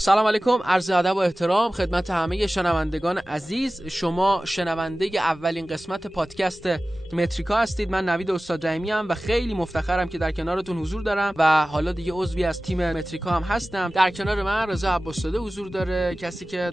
سلام علیکم عرض ادب و احترام خدمت همه شنوندگان عزیز. شما شنونده اولین قسمت پادکست متریکا هستید. من نوید استاد رحیمی و خیلی مفتخرم که در کنارتون حضور دارم و حالا دیگه عضوی از تیم متریکا هم هستم. در کنار من رضا عباسزاده حضور داره کسی که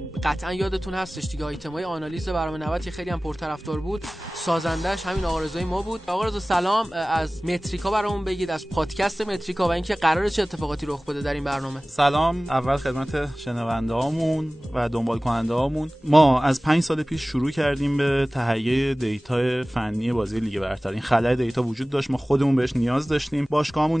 قطعا یادتون هستش دیگه های آنالیز برنامه 90 خیلی هم پرطرفدار بود. سازندش همین آقا ما بود. آقا سلام. از متریکا برامون بگید از پادکست متریکا و اینکه قرار چه اتفاقاتی رخ بده در این برنامه. سلام. اول خدمت شنونده هامون و دنبال کننده هامون ما از پنج سال پیش شروع کردیم به تهیه data فنی بازی لیگ برتر. این خلأ data وجود داشت. ما خودمون بهش نیاز داشتیم. باشگاهمون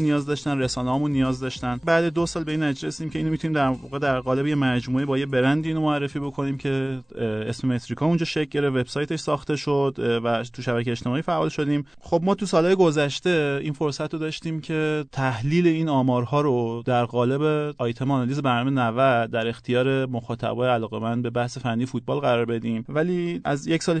نیاز داشتن رسانه‌هامون نیاز داشتن. بعد دو سال به این نتیجه که اینو می‌تونیم در واقع در قالب یه مجموعه با یه برند اینو معرفی بکنیم که اسم متریکا اونجا شکل گرفت وبسایتش ساخته شد و تو شبکه اجتماعی فعال شدیم. خب ما تو سالهای گذشته این فرصت رو داشتیم که تحلیل این آمارها رو در قالب آیتم آنالیز برنامه 90 در اختیار مخاطبای علاقه‌مند به بحث فنی فوتبال قرار بدیم. ولی از یک سال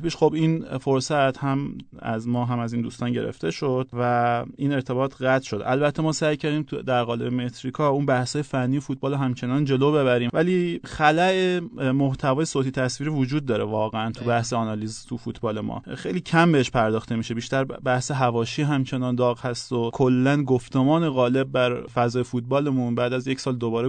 پیش خب این فرصت هم از ما هم از این دوستان گرفته شد و این ارتباط قطع شد. البته ما سعی کردیم در قالب متریکا اون بحث فنی فوتبال همچنان جلو ببریم. ولی خلأ محتوای صوتی تصویری وجود داره واقعا تو بحث آنالیز تو فوتبال ما. خیلی کم بهش پرداخته میشه. بیشتر بحث حواشی همچنان داغ هست و کلا گفتمان غالب بر فضای فوتبالمون بعد از یک سال دوباره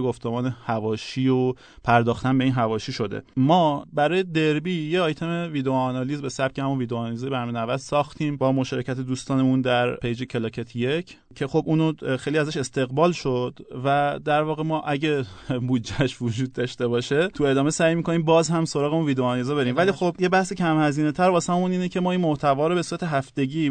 گفتمان حواشی و پرداختن به این حواشی شده. ما برای دربی یه آیتم ویدیو آنالیز به سبک همون ویدیو آنالیز برنامه 90 ساختیم با مشارکت دوستانمون در page کلاکت یک که خب اونو خیلی ازش استقبال شد و در واقع ما اگه بودجهش وجود داشته باشه تو ادامه سعی می‌کنیم باز هم سراغ اون ویدیو آنالیزا بریم. ولی خب یه بحث کم هزینه تر واسه همون اینه که ما این محتوا رو به صورت هفتگی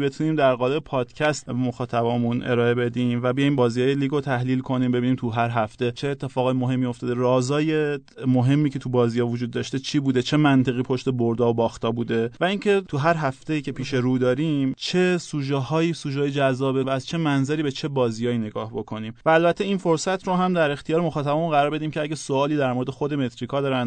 بتونیم در قالب پادکست به مخاطبامون ارائه بدیم و بیایم بازی لیگو تحلیل کنیم ببینیم تو هر هفته چه اتفاقای مهمی افتاده رازای مهمی که تو بازی ها وجود داشته چی بوده چه منطقی پشت بردا و باختا بوده و اینکه تو هر هفته که پیش رو داریم چه سوژه هایی سوژه های جذابه و از چه منظری به چه بازیایی نگاه بکنیم. و البته این فرصت رو هم در اختیار مخاطبمون قرار بدیم که اگه سوالی در مورد خود متریکا دارن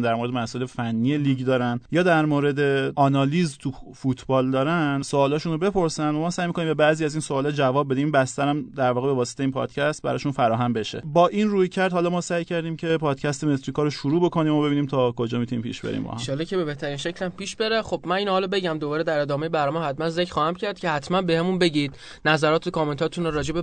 در مورد مسائل فنی لیگ دارن یا در مورد آنالیز تو فوتبال دارن سوالاشون رو بپرسن و ما سعی می‌کنیم به بعضی از این سوالا جواب بدیم. بسترم در واقع به واسطه این پادکست براشون فراهم بشه. با این رویکرد حالا ما سعی کردیم که پادکست متریکا رو شروع بکنیم و ببینیم تا کجا می‌تونیم پیش بریم ان که به بهترین شکل پیش بره. خب من این حالا بگم دوباره در ادامه برنامه حتما ذکر خواهم کرد که حتما بهمون بگید نظرات و کامنتاتون راجع به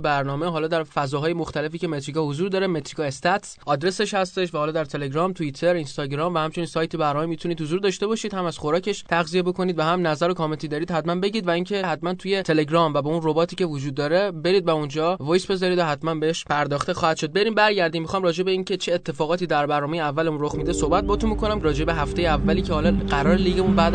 برنامه. حالا در فضاهای مختلفی که متریکا حضور داره متریکا استاتس آدرسش هستش و حالا در تلگرام توییتر اینستاگرام و همچنین سایت برنامه می‌تونید حضور داشته باشید هم از خوراکش تغذیه بکنید و هم نظر و کامنتی دارید حتما بگید و اینکه حتما توی تلگرام و به اون رباتی که وجود داره برید به اونجا voice بذارید و حتما بهش پرداخته خواهد شد. بریم برگردیم. می‌خوام راجع به اینکه چه اتفاقاتی در برنامه اولمون رخ میده صحبت باتون می‌کنم. راجع به هفته اولی که حالا قرار لیگمون بعد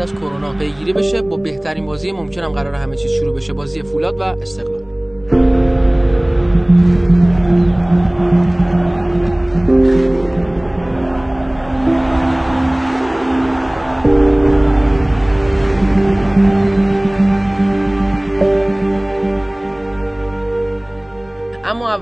از کرونا پیگیری بشه با بهترین بازی ممکنم قرار همه چیز شروع بشه. بازی فولاد و استقلال.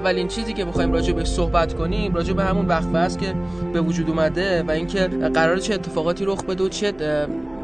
اولین چیزی که بخوایم راجع به صحبت کنیم راجع به همون وقفه است که به وجود اومده و اینکه قرار چه اتفاقاتی رخ بده و چه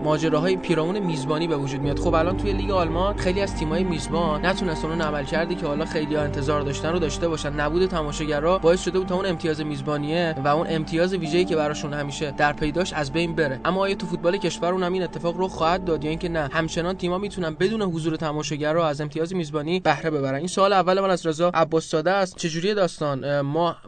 ماجراهای پیرامون میزبانی به وجود میاد. خب الان توی لیگ آلمان خیلی از تیم‌های میزبان نتونستن اون عمل کردی که حالا خیلی ها انتظار داشتن رو داشته باشن. نبود تماشاگرا باعث شده بود تا اون امتیاز میزبانیه و اون امتیاز ویژه‌ای که براشون همیشه در پیداش از بین بره. اما آیا تو فوتبال کشور اون این اتفاق رو خواهد داد یا اینکه نه؟ همچنان تیم‌ها می‌تونن بدون حضور تماشاگرا از امتیاز میزبانی بهره ببرن. این سوال اول من از رضا عباس ساده است. چجوری داستان؟ ما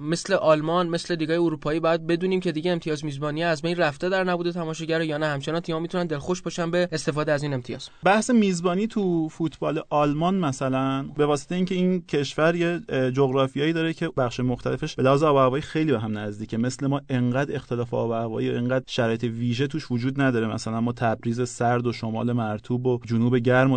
مثل آلمان مثل لیگ‌های اروپایی باید بدونیم که دیگه امتیاز میزبانی از بین رفته در نبود تماشاگرا یا نه. همچنان تیم‌ها می‌تونن دلخوش باشن به استفاده از این امتیاز. بحث میزبانی تو فوتبال آلمان مثلا به واسطه اینکه این کشور یه جغرافیایی داره که بخش مختلفش به لحاظ آب و هوایی خیلی به هم نزدیکه. مثل ما انقدر اختلاف آب و هوایی انقدر شرایط ویژه توش وجود نداره. مثلا ما تبریز سرد و شمال مرطوب و جنوب گرم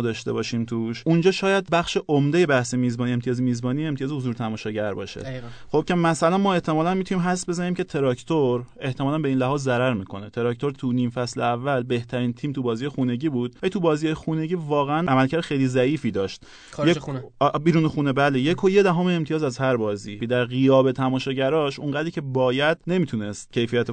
داشته باشیم توش. اونجا شاید بخش عمده بحث میزبانی امتیاز میزبانی امتیاز حضور تماشاگر باشه. دقیقا. خب که مثلا ما احتمالا می‌تونیم حس بزنیم که تراکتور احتمالا به این لحاظ ضرر می‌کنه. تراکتور تو نیم فصل اول بهتر بهترین تیم تو بازی خونگی بود. و تو بازی خونگی واقعا عملکرد خیلی ضعیفی داشت. خارج خونه. بیرون خونه بله. یک و یه دهم امتیاز از هر بازی. در غیاب تماشاگراش اونقدری که باید نمی‌تونست کیفیت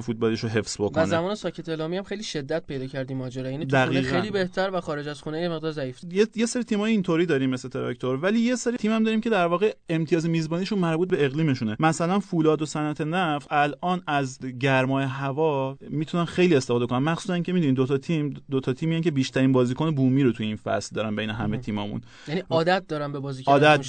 فوتبالیش رو حفظ بکنه. و زمان ساکت الامی هم خیلی شدت پیدا کردیم ماجرا. یعنی تو خونه خیلی بهتر و خارج از خونه یه مقدار ضعیف. یه, یه سری تیمای اینطوری داریم مثل تراکتور. ولی یه سری تیم هم داریم که در واقع امتیاز میزبانیشون مربوط به اقلیمشونه مثلا فولاد و صنعت نفت الان از گرمای هوا می‌تونن خیلی استفاده کنن. مخصوصا که می‌دونین دو تا تیم دو تا تیمی که بیشترین بازیکن بومی رو تو این فصل دارن بین همه تیمامون. یعنی عادت دارن به بازی کردن عادت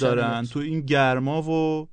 دارن. تو این گرما و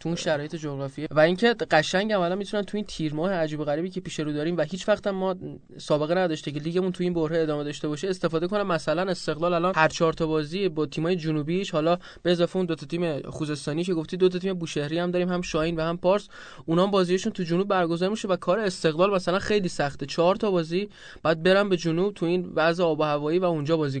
تو اون شرایط جغرافیایی و اینکه قشنگ عملا می‌تونن تو این تیر ماه عجیب و غریبی که پیش رو داریم و هیچ وقت ما سابقه نداشته که لیگمون تو این بره ادامه داشته باشه استفاده کنه مثلا استقلال الان هر چهار تا بازی با تیمای جنوبیش حالا به اضافه اون دو تا تیم خوزستانی که گفتی دو تا تیم بوشهری هم داریم هم شاهین و هم پارس. اونها بازیشون تو جنوب برگزار میشه و کار استقلال مثلا خیلی سخته. چهار تا بازی بعد برن به جنوب تو این وضع آب و هوایی و اونجا بازی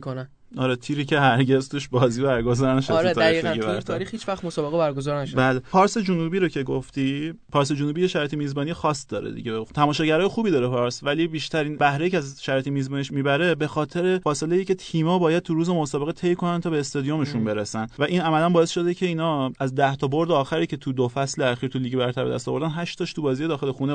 کنن. آره تیری که هرگز توش بازی برگزار نشد آره دقیقاً. تو تاریخ هیچ وقت مسابقه برگزار نشد بعد پارس جنوبی رو که گفتی پارس جنوبی شرایط میزبانی خاص داره دیگه. تماشاگرای خوبی داره پارس ولی بیشترین بهره که از شرایط میزبانیش می‌بره به خاطر فاصله ای که تیما باید تو روز مسابقه طی کنن تا به استادیومشون برسن. و این عملا باعث شده که اینا از 10 تا برد آخری که تو دو فصل اخیر تو لیگ برتر به دست آوردن 8 تاش تو بازی داخل خونه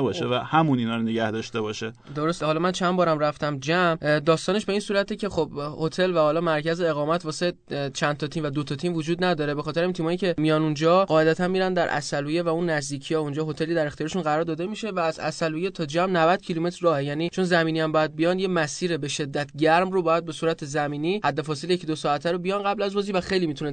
باشه و همون اینا رو نگه داشته باشه. درست حالا من چند بارم رفتم جمع. داستانش به این صورته که خب هتل و حالا مرکز اقامت واسه چند تا تیم و دو تا تیم وجود نداره. به خاطر این تیمایی که میان اونجا قاعدتا میرن در اصلویه و اون نزدیکی ها اونجا هتلی در اختیارشون قرار داده میشه و از اصلویه تا جام 90 کیلومتر راه یعنی چون زمینی هم باید بیان یه مسیر به شدت گرم رو باید به صورت زمینی حد فاصله یکی دو ساعته رو بیان قبل از بازی و خیلی می‌تونه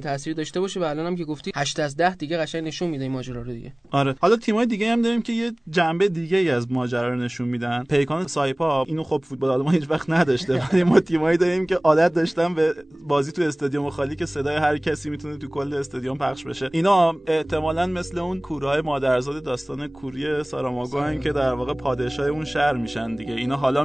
تاثیر داشته باشه. و الان هم که گفتی 8 از 10 دیگه قشنگ نشون میده این ماجرا رو دیگه. آره. حالا تیمای دیگه هم داریم که یه جنبه دیگه ای از ماجرا رو نشون میدن. پیکان سایپا اینو خب فوتبال آدم هیچ وقت نداشته. ولی ما تیمایی داریم که عادت داشتن به بازی تو استادیوم خالی که صدای هر کسی می‌تونه تو کل استادیوم پخش بشه. اینا احتمالا مثل اون کورهای مادرزاد داستان کوری ساراماگو که در واقع پادشاه اون شهر میشن دیگه. اینا حالا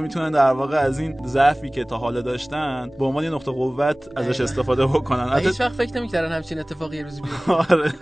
می‌تونن در واقع از این ضعفی که تا حالا داشتن به عنوان یه نقطه قوت ازش استفاده بکنن. هیچ وقت فکر نمی‌کردن همچین اتفاقی یه روزی بیفته. آره.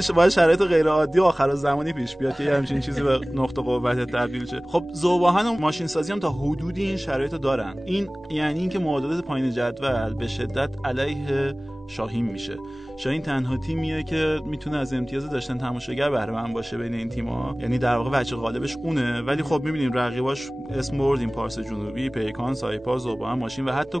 باید شرایط غیر عادی آخر زمانی پیش بیاد که همچین چیزی به نقطه قوت تبدیل شه. خب زوباهن و ماشین سازی هم تا حدودی این شرایط دارن. این یعنی اینکه معادلات پایین جدول به شدت علیه شاهین میشه. شاهین تنها تیمیه که می‌تونه از امتیاز داشتن تماشاگر بهره من باشه بین این تیم‌ها. یعنی در واقع وجه غالبش اونه. ولی خب می‌بینیم رقیباش اسم بردیم. پارس جنوبی پیکان سایپا زوبا ماشین و حتی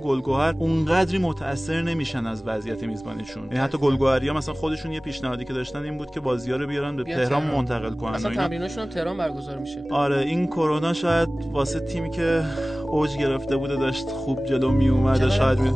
گلگوهر اونقدری متاثر نمیشن از وضعیت میزبانیشون. یعنی حتی گلگوهریا مثلا خودشون یه پیشنهادی که داشتن این بود که بازی‌ها رو بیارن به تهران منتقل کنن اصلا تمریناشون هم تهران برگزار میشه. آره این کرونا شاید واسه تیمی که اوج گرفته بوده داشت خوب جلو می اومد شاید می...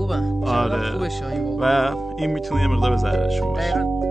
آره. خوبه و این می‌تونه یه مقدار به ضررشون باشه.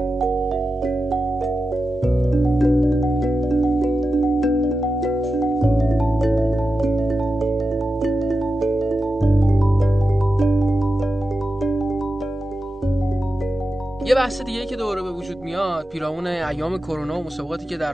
بحث دیگه که دوره به وجود میاد پیرامون ایام کرونا و مسابقاتی که در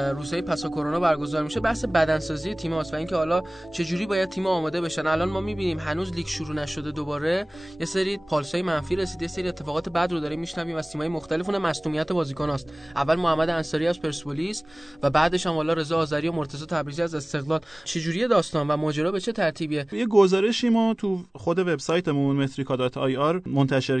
روزهای پسا کرونا برگزار میشه بحث بدنسازی تیم هاست و اینکه حالا چجوری باید تیم آماده بشن. الان ما می‌بینیم هنوز لیگ شروع نشده دوباره. یه سری پالسای منفی رسید یه سری اتفاقات بد رو داریم میشنویم از تیم‌های مختلف اون مصونیت بازیکناست اول محمد انصاری از پرسپولیس و بعدش هم حالا رضا آذری و مرتضی تبریزی از استقلال. چجوری داستان و ماجرا به چه ترتیبیه؟ یه گزارشی ما تو خود وبسایتمون متریکا آی آر منتشر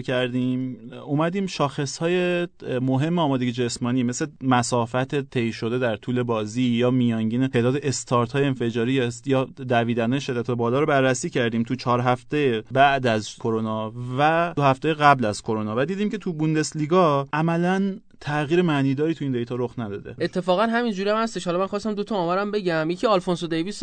کردیم. اومدیم شاخصهای مهم آمادگی جسمانی مثل مسافت طی شده در طول بازی یا میانگین تعداد استارت های انفجاری یا دویدن شدت بالا رو بررسی کردیم تو چهار هفته بعد از کرونا و دو هفته قبل از کرونا. و دیدیم که تو بوندسلیگا عملا تغییر معنیداری تو این دیتا رخ نداده. اتفاقا همین جوری هم هستش. حالا من خواستم دو تا آمارم بگم. یکی آلفونسو دیویس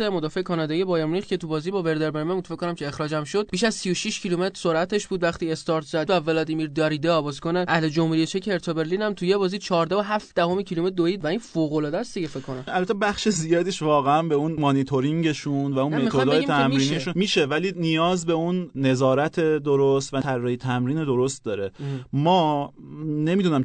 مدافع کانادایی بایر مونیخ که تو بازی با وردر برمن متفکر کنم که اخراجم شد. بیش از 36 کیلومتر سرعتش بود. وقتی استارت زد و ولادیمیر داریدا بازیکن اهل جمهوری چک هرتا برلین هم تو یه بازی 14 و 7 دهم کیلومتر دوید و این فوق العاده است دیگه فکر کنم. البته بخش زیادیش واقعا به اون مانیتورینگشون و اون متدای تمرینیشون میشه. ولی نیاز به اون نظارت درست و طراحی تمرین درست داره. ام. ما نمی‌دونم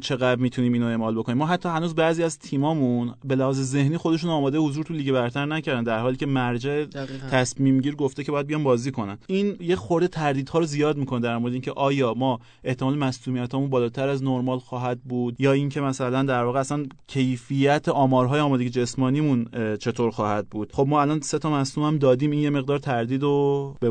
چقدر می‌تونیم بتونیم اینو اعمال بکنیم. ما حتی هنوز بعضی از تیمامون به لحاظ ذهنی خودشون آماده حضور تو لیگ برتر نکردن در حالی که مرجع تصمیم گیر گفته که باید بیان بازی کنن. این یه خورده تردیدها رو زیاد می‌کنه در مورد اینکه آیا ما احتمال مصونیتامون بالاتر از نرمال خواهد بود یا اینکه مثلا در واقع اصلا کیفیت آمارهای آمادگی جسمانیمون چطور خواهد بود. خب ما الان سه تا مصدوم هم دادیم این یه مقدار تردید رو به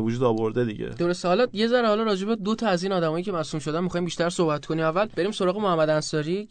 وجود آورده دیگه. درست حالا یه ذره حالا راجع دو تا از این آدمایی که مصدوم شدن می‌خوایم بیشتر صحبت کنیم. اول بریم سراغ محمد انصاری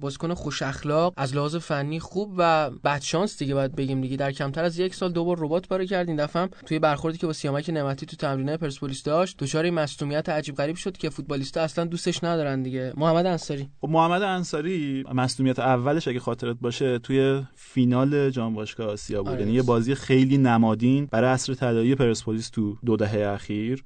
بازیکن خوش اخلاق از لحاظ فنی خوب و بعد شانس دیگه باید بگیم دیگه. در کمتر از یک سال دو بار ربات پاره کرد. این دفعه توی برخوردی که با سیامک نعمتی تو تمرینای پرسپولیس داشت دچار مصونیت عجیب غریب شد که فوتبالیست‌ها اصلا دوستش ندارن دیگه. محمد انصاری. خب محمد انصاری مصونیت اولش اگه خاطرت باشه توی فینال جام باشگاه آسیا بود. آره. یعنی یه بازی خیلی نمادین برای عصر طلایی پرسپولیس تو دو دهه اخیر.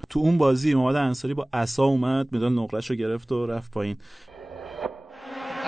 تو اون بازی محمد انصاری با عصا اومد مدال نقرهشو گرفت و رفت پایین.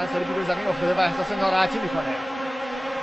انصاری دور زمین افتاده و احساس ناراحتی می‌کنه.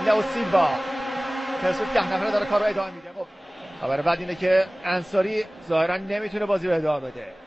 لئو سیلوا پرسپولیس ده نفره داره کار رو ادامه میده. خب خبر بعد اینه که انصاری ظاهرا نمی‌تونه بازی رو ادامه بده.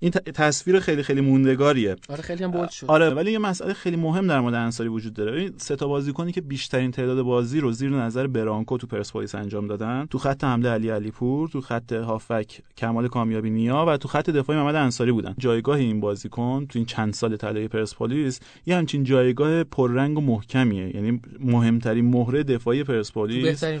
این تصویر خیلی خیلی موندگاریه. آره خیلی هم بولد شد. آره ولی یه مسئله خیلی مهم در مورد انصاری وجود داره. این سه تا بازیکنی که بیشترین تعداد بازی رو زیر نظر برانکو تو پرسپولیس انجام دادن. تو خط حمله علی علیپور تو خط هافک کمال کامیابی نیا و تو خط دفاعی محمد انصاری بودن. جایگاه این بازیکن تو این چند سال طلایی پرسپولیس یه همچین جایگاه پررنگ و محکمیه. یعنی مهمترین مهره دفاعی پرسپولیس تو بهترین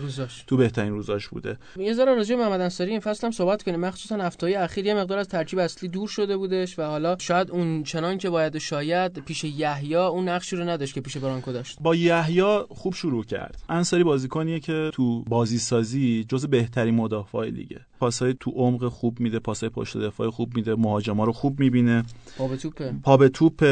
روزاش. تو بهترین روزاش بوده. یه ذره راجع محمد انصاری این فصل هم صحبت کنیم. مخصوصا هفته‌های اخیر یه مقدار از ترکیب اصلی دور شده بودش و حالا شاید اون چنان که باید شاید پیش یحیی اون نقشی رو نداشت که پیش برانکو داشت. با یحیی خوب شروع کرد. انصاری بازیکنیه که تو بازی سازی جز بهترین مدافعای لیگه. پاسای تو عمق خوب میده پاسای پشت دفاع خوب میده مهاجما رو خوب می‌بینه. پا به توپه پا به توپ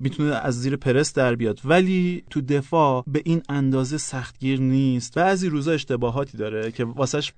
می‌تونه از زیر پرس در بیاد. ولی تو دفاع به این اندازه سختگیر نیست. بعضی روزا اشتباهاتی داره که واسش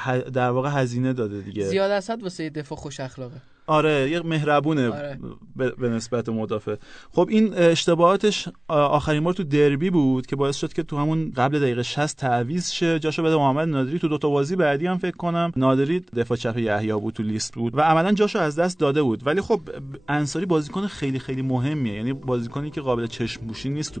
در واقع هزینه داده دیگه. زیاد اسد واسه دفاع خوش اخلاقه. آره یه مهربونه آره. به نسبت مدافع. خب این اشتباهاتش آخرین بار تو دربی بود که باعث شد که تو همون قبل دقیقه 60 تعویض شه. جاشو بده محمد نادری. تو دوتا بازی بعدی هم فکر کنم نادری دفاع چپ یحیی بود تو لیست بود و عملا جاشو از دست داده بود. ولی خب انصاری بازیکن خیلی خیلی مهمیه. یعنی بازیکنی که قابل چشم پوشی نیست تو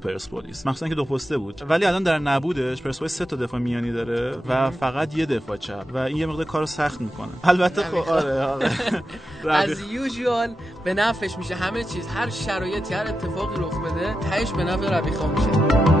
پرسپولیس. مخصوصا که دو پسته بود. ولی الان در نبودش. پرسپولیس سه تا دفاع میانی داره و فقط یه دفاع چپ. و این یه مقدار کارو سخت می‌کنه. البته خب آره آره. از یوزوال به نفعش میشه همه چیز هر شرایطی هر اتفاقی رخ بده تهش به نفع ربیخا میشه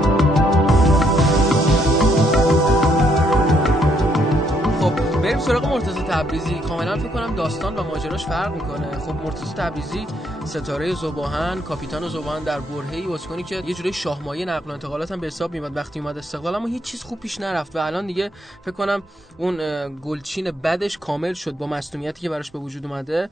بریم سراغ مرتضی تبریزی. کاملا فکر کنم داستان و ماجراش فرق می‌کنه. خب مرتضی تبریزی ستاره زباهن کاپیتان زباهن در برهه‌ای واسه که یه جوری شاهمایه نقل و انتقالات هم به حساب میاد وقتی اومد استقلال اما هیچ چیز خوب پیش نرفت و الان دیگه فکر کنم اون گلچین بدش کامل شد با مصونیتی که براش به وجود اومده.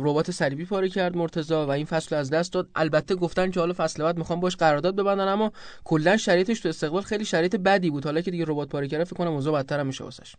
ربات صلیبی پاره کرد مرتضی و این فصل از دست داد. البته گفتن که حالا فصل بعد می‌خوام باش قرارداد ببندن اما کلا شرایطش تو استقلال خیلی شرایط بدی بود. حالا که دیگه ربات پاره کرده فکر کنم اوضاع بدتر میشه واسش.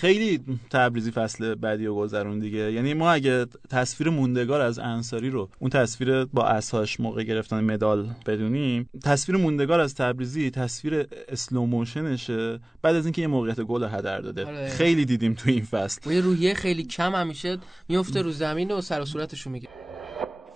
خیلی تبریزی فصل بعدی و گذرون دیگه. یعنی ما اگه تصویر موندگار از انصاری رو اون تصویر با اساش موقع گرفتن مدال بدونیم تصویر موندگار از تبریزی تصویر اسلو موشنشه بعد از اینکه یه موقعیت گل هدر داده. آره. خیلی دیدیم تو این فصل. یه روحیه خیلی کم همیشه میفته رو زمین و سر و صورتشو می‌گیره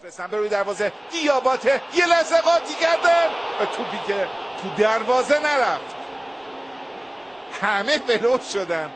فرستن به روی دروازه دیاباته یه لحظه قاطی کردن و توپی که تو دروازه نرفت. همه بلوت شدن.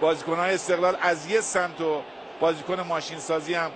بازیکن های استقلال از یه سمت و بازیکن ماشین سازی هم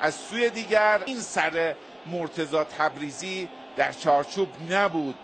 از سوی دیگر. این سر مرتزا تبریزی در چارچوب نبود.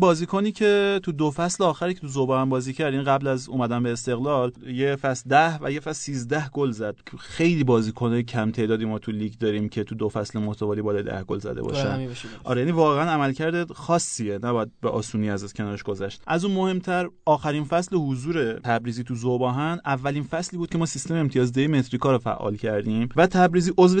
بازیکنی که تو دو فصل آخری که تو زوبان بازی کرد این قبل از اومدن به استقلال یه فصل ده و یه فصل 13 گل زد. خیلی بازیکنای کم تعدادی ما تو لیگ داریم که تو دو فصل متوالی بالای 10 گل زده باشن. آره یعنی واقعا عملکرد خاصیه نباید به آسونی از کنارش گذشت. از اون مهمتر آخرین فصل حضور تبریزی تو زوباهن. اولین فصلی بود که ما سیستم امتیازدهی متریکا رو فعال کردیم و تبریزی عضو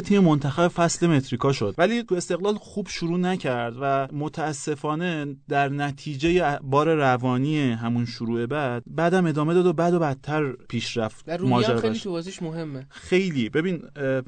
تیم منتخب فصل متریکا شد. ولی تو استقلال خوب شروع نکرد و متاسفانه در نتیجه بار روانی همون شروع بعد بعدم ادامه داد و بعد و بدتر پیش رفت ماجرا خیلی تو بازیش مهمه. خیلی. ببین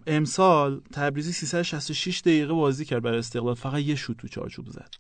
امسال تبریزی 366 دقیقه بازی کرد برای استقلال. فقط یه شوت تو چارچوب زد.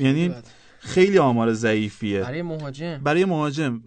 یعنی خیلی آمار ضعیفیه. برای مهاجم. برای مهاجم.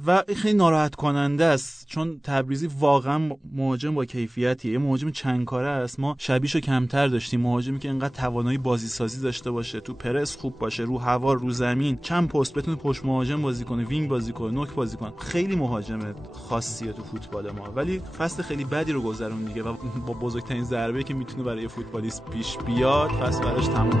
و خیلی ناراحت کننده است چون تبریزی واقعا مهاجم با کیفیتیه. یه مهاجم چند کاره است. ما شبیشو کمتر داشتیم. مهاجمی که انقدر توانایی بازی سازی داشته باشه تو پرس خوب باشه رو هوا رو زمین چند پست بتونه پشت مهاجم بازی کنه وینگ بازی کنه نوک بازی کنه. خیلی مهاجم خاصیه تو فوتبال ما. ولی فصل خیلی بدی رو گذرون دیگه و با بزرگترین ضربه که می‌تونه برای فوتبالیست پیش بیاد فصل براش تموم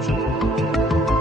شد.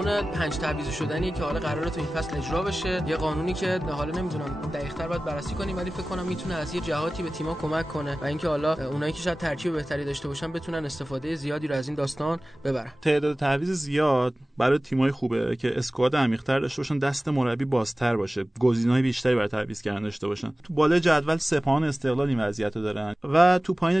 پنج تعویض شدنی که حالا قراره تو این فصل اجرا بشه. یه قانونی که حالا نمی‌دونم دقیق‌تر باید بررسی کنیم ولی فکر کنم می‌تونه از یه جهاتی به تیم‌ها کمک کنه و اینکه حالا اونایی که شاید ترکیب بهتری داشته باشن بتونن استفاده زیادی رو از این داستان ببرن. تعداد تعویض زیاد برای تیم‌های خوبه که اسکواد عمیق‌تر داشته باشن دست مربی بازتر باشه گزینه‌های بیشتری برای تعویض کردن داشته باشن. تو بالای جدول سپاهان استقلال این وضعیت دارن و تو پایین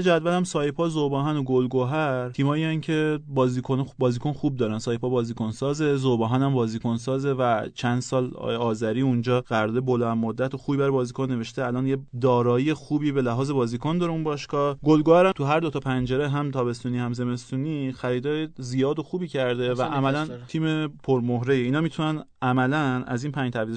جدول هم سایپا زوباهن و گلگهر تیمایی که بازیکن بازیکن خوب دارن. سایپا بازیکن سازه. زوباهن هم بازیکن سازه و چند سال آذری اونجا قرارداد بلند مدت و خوبی برای بازیکن نوشته. الان یه دارایی خوبی به لحاظ بازیکن داره اون باشگاه. گلگهر تو هر دو تا پنجره هم تابستونی هم زمستونی خریدای زیاد و خوبی کرده و عملا تیم پرمهره. اینا می‌تونن عملا از این پنج تعویض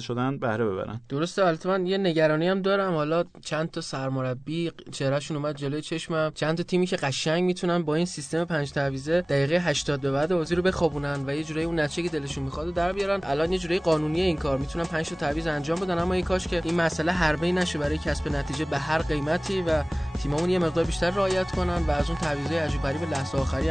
شدن بهره ببرن. درسته البته من یه نگرانی هم دارم. حالا چند تا سرمربی چهرهشون اومد جلوی چشمم. چند تا تیمی که قشنگ می‌تونن با این سیستم پنج تعویضه دقیقه 80 به بعد بازی رو بخوابونن و یه جوری اون نتیجه که دلشون می‌خواد در بیارن. الان یه جوری قانونی این کار. می‌تونن 5 تا تعویض انجام بدن اما این کاش که این مسئله حربه‌ای نشه برای کسب نتیجه به هر قیمتی و تیممون یه مقدار بیشتر رعایت کنن و از اون تعویضای عجیب غریب لحظه آخری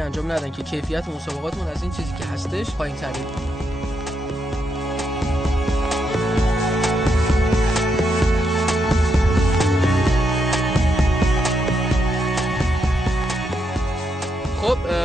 انجام ندن که کیفیت مسابقاتمون از این چیزی که هستش پایین‌تره.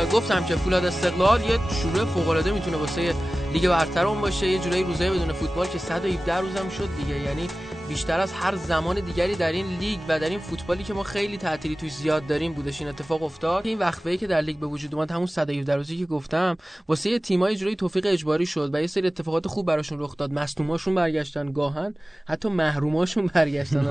گفتم که فولاد استقلال یه شروع فوق العاده می‌تونه واسه لیگ برتر اون باشه. یه جورایی روزای بدون فوتبال که 117 روزم شد دیگه. یعنی بیشتر از هر زمان دیگری در این لیگ و در این فوتبالی که ما خیلی تعطیلی توش زیاد داریم بودش این اتفاق افتاد. این وقفه که در لیگ به وجود اومد همون 117 روزی که گفتم واسه تیمای جوری توفیق اجباری شد و یه سری اتفاقات خوب براشون رخ داد. مصدوماشون برگشتن گاهن حتی محروماشون برگشتن.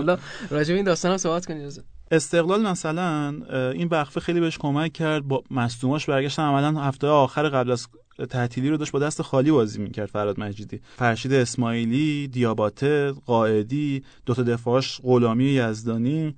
حالا راجع به این داستان هم صحبت کنید استقلال مثلا این وقفه خیلی بهش کمک کرد با مصدوماش برگشتن عملا هفته آخر قبل از تعطیلی رو داشت با دست خالی بازی می‌کرد فراد مجیدی. فرشید اسماعیلی دیاباته قائدی دوتا دفاعش غلامی یزدانی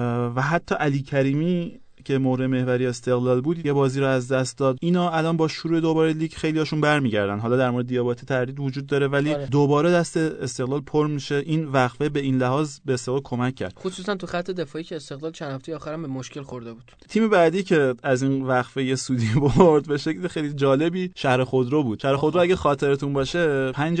و حتی علی کریمی که مورد محوری استقلال بود یه بازی رو از دست داد. اینا الان با شروع دوباره لیگ خیلی هاشون برمیگردن. حالا در مورد دیابات تردید وجود داره ولی آره. دوباره دست استقلال پر میشه. این وقفه به این لحاظ به استقلال کمک کرد. خصوصا تو خط دفاعی که استقلال چند هفته آخرم به مشکل خورده بود. تیم بعدی که از این وقفه یه سودی برد به شکل خیلی جالبی شهر خودرو بود. شهر خودرو اگه خاطرتون باشه پنج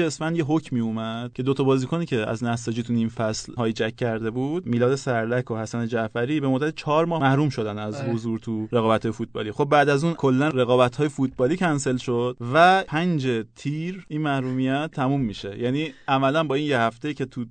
اسفند یه حکمی اومد که دو تا بازیکنی که از نساجی تو نیم فصل هایجک کرده بود میلاد سرلک و حسن جعفری به مدت 4 ماه محروم شدن از آره. حضور تو رقابت فوتبالی. خب بعد از اون کلا رقابت های فوتبالی کنسل شد و پنج تیر این محرومیت تموم میشه. یعنی عملا با این یه هفته که تو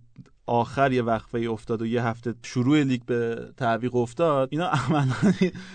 آخر یه وقفه افتاد و یه هفته شروع لیگ به تعویق افتاد اینا عملا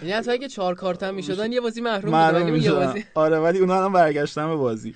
یعنی حتی اگه چهار کارت هم می‌شدن یه بازی محروم, محروم آره ولی اونا هم برگشتن به بازی.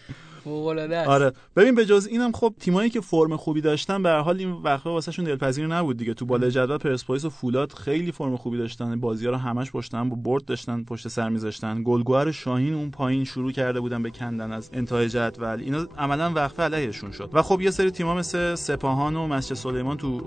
آره. ببین به جز اینم خب تیمایی که فرم خوبی داشتن به هر حال این وقفه واسهشون دلپذیر نبود دیگه. تو بالای جدول پرسپولیس و فولاد خیلی فرم خوبی داشتن. بازی‌ها رو همش پشتن با برد داشتن پشت سر می‌ذاشتن. گلگوهر شاهین اون پایین شروع کرده بودن به کندن از انتهای جدول. اینا عملا وقفه علیهشون شد. و خب یه سری تیم‌ها مثل سپاهان و مسجد سلیمان تو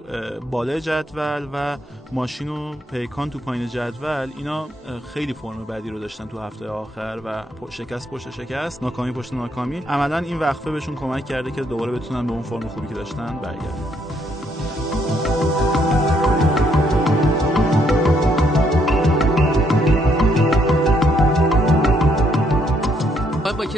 بالای جدول و ماشین و پیکان تو پایین جدول اینا خیلی فرم بدی رو داشتن تو هفته آخر و شکست پشت شکست. ناکامی پشت ناکامی. عملا این وقفه بهشون کمک کرده که دوباره بتونن به اون فرم خوبی که داشتن برگردن.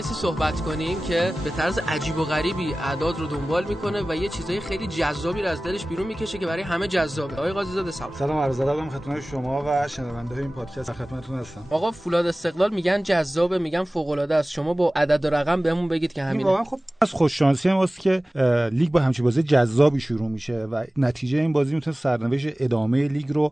کسی صحبت کنیم که به طرز عجیب و غریبی اعداد رو دنبال می‌کنه و یه چیزای خیلی جذابی رو از دلش بیرون می‌کشه که برای همه جذابه. آقای قاضی زاده سلام. سلام عرض ادب خدمت شما و شنونده این پادکست خدمتتون هستم. آقا فولاد استقلال میگن جذابه میگن فوق العاده است. شما با عدد و رقم بهمون بگید که همین واقعا خب از خوش شانسی ماست که لیگ با همچین بازی جذابی شروع میشه و نتیجه این بازی می‌تونه سرنوشت ادامه لیگ رو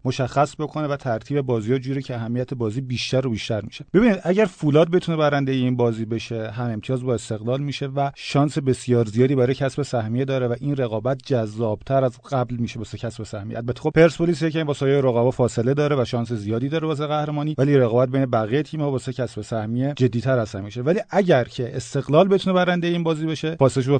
مشخص بکنه و ترتیب بازی ها جوری که اهمیت بازی بیشتر و بیشتر میشه. ببینید اگر فولاد بتونه برنده این بازی بشه هم امتیاز با استقلال میشه و شانس بسیار زیادی برای کسب سهمیه داره و این رقابت جذابتر از قبل میشه واسه کسب سهمیه. البته خب پرسپولیس که با سایر رقبا فاصله داره و شانس زیادی داره واسه قهرمانی ولی رقابت بین بقیه تیم‌ها واسه کسب سهمیه جدی‌تر از میشه. ولی اگر که استقلال بتونه برنده این بازی بشه فاصله با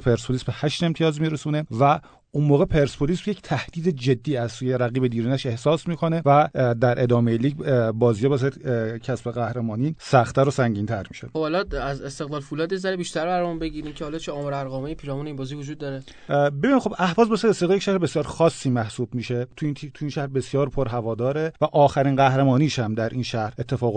پرسپولیس به 8 امتیاز میرسونه و اون موقع پرسپولیس یک تهدید جدی از سوی رقیب دیرینش احساس می‌کنه و در ادامه لیگ بازی واسه کسب قهرمانی سختتر و سنگینتر میشه خب حالا از استقلال فولاد ذره بیشتر برامون بگیریم که حالا چه آمار ارقامی پیرامون این بازی وجود داره. ببین خب اهواز واسه استقلال یک شهر بسیار خاصی محسوب میشه. تو این تو این شهر بسیار پر هوا داره و آخرین قهرمانیش هم در این شهر اتفاق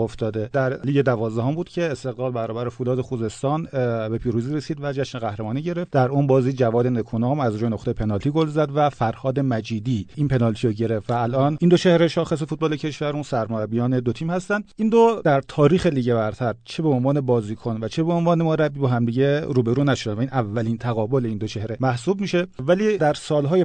افتاده. در لیگ 12 هم بود که استقلال برابر فولاد خوزستان به پیروزی رسید و جشن قهرمانی گرفت. در اون بازی جواد نکونام از روی نقطه پنالتی پنالتی گل زد و فرهاد مجیدی این پنالتی رو گرفت و الان این دو چهره شاخص فوتبال کشور اون سرمربیان دو تیم هستن. این دو در تاریخ لیگ برتر چه به عنوان بازیکن و چه به عنوان مربی با همدیگه روبرو نشدن این اولین تقابل این دو چهره محسوب میشه. ولی در سالهای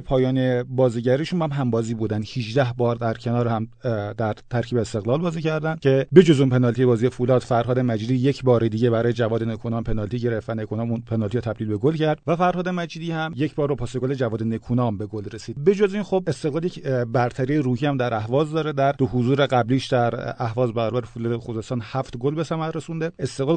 پایان بازیگریشون هم هم بازی بودن. 18 بار در کنار هم در ترکیب استقلال بازی کردن که بجز اون پنالتی بازی فولاد فرهاد مجیدی یک بار دیگه برای جواد نکونام پنالتی گرفت و نکونام اون پنالتی رو تبدیل به گل کرد و فرهاد مجیدی هم یک بار رو پاس گل جواد نکونام به گل رسید. بجز این خب استقلال یک برتری روحی هم در اهواز داره. در دو حضور قبلیش در اهواز برابر فولاد خوزستان هفت گل به ثمر رسونده. استقلال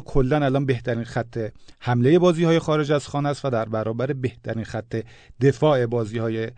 کلا الان بهترین خط حمله بازی های خارج از خانه است و در برابر بهترین خط دفاع بازی های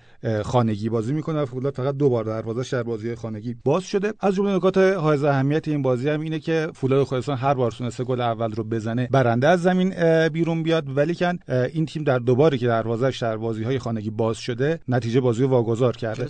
خانگی بازی می‌کنه و فولاد فقط دو بار دروازه در بازی خانگی باز شده. از جمله نکات حائز اهمیت این بازی هم اینه که فولاد خوزستان هر بار تونسته گل اول رو بزنه برنده از زمین بیرون بیاد. ولی کن این تیم در دوباره که دروازه‌اش در بازی های خانگی باز شده نتیجه بازی رو واگذار کرده.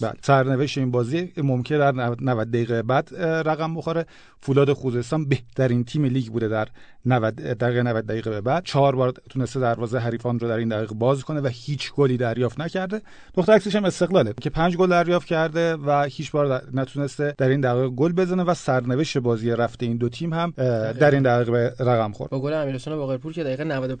بله سرنوشت این بازی ممکن در 90 دقیقه بعد رقم بخوره. فولاد خوزستان بهترین تیم لیگ بوده در 90 دقیقه 90 دقیقه به بعد چهار بار تونسته دروازه حریفان رو در این دقیقه باز کنه و هیچ گلی دریافت نکرده. نقطه عکسش هم استقلاله. که پنج گل دریافت کرده و هیچ بار نتونسته در این دقیقه گل بزنه و سرنوشت بازی رفته این دو تیم هم در این دقیقه رقم خورد. با گل امیرحسین باقرپور که دقیقه 95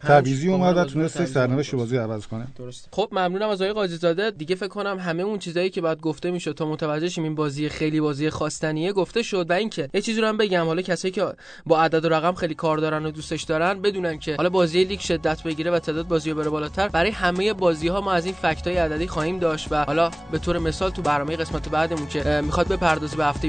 تعویضی اومد و تونسته سرنوشت بازی عوض کنه. درست خب ممنونم از آقای قاضی زاده دیگه فکر کنم همه اون چیزایی که بعد گفته می‌شد تا متوجه شیم این بازی خیلی بازی خواستنیه گفته شد. و اینکه یه چیزی رو هم بگم. حالا کسایی که با عدد و رقم خیلی کار دارن و دوستش دارن بدونن که حالا بازی لیگ شدت بگیره و تعداد بازی بره بالاتر. برای همه بازی ها ما از این فکت های عددی خواهیم داشت و حالا به طور مثال تو برنامه قسمت بعدمون که می‌خواد بپردازه به هفته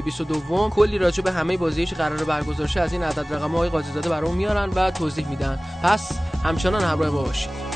22 کلی راجع به همه بازیش قرار برگزار از این عدد رقم های قاضی زاده برامون میارن و توضیح میدن. پس همچنان همراه ما باشید.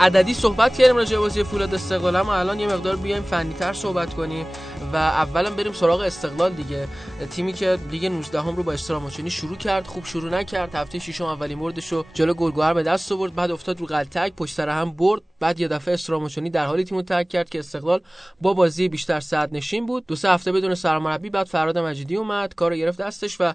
عددی صحبت کردیم راجع به بازی فولاد استقلال اما الان یه مقدار بیایم فنیتر صحبت کنیم. و اولا بریم سراغ استقلال دیگه. تیمی که لیگ 19 هم رو با استراماچونی شروع کرد خوب شروع نکرد. هفته ششم اولین مردش رو جلو گلگهر به دست آورد بعد افتاد رو قلتک پشت سر هم برد. بعد یه دفعه استراماچونی در حالی تیمو ترک کرد که استقلال با بازی بیشتر صد نشین بود. دو سه هفته بدون سرمربی بعد فراد مجیدی اومد کارو گرفت دستش و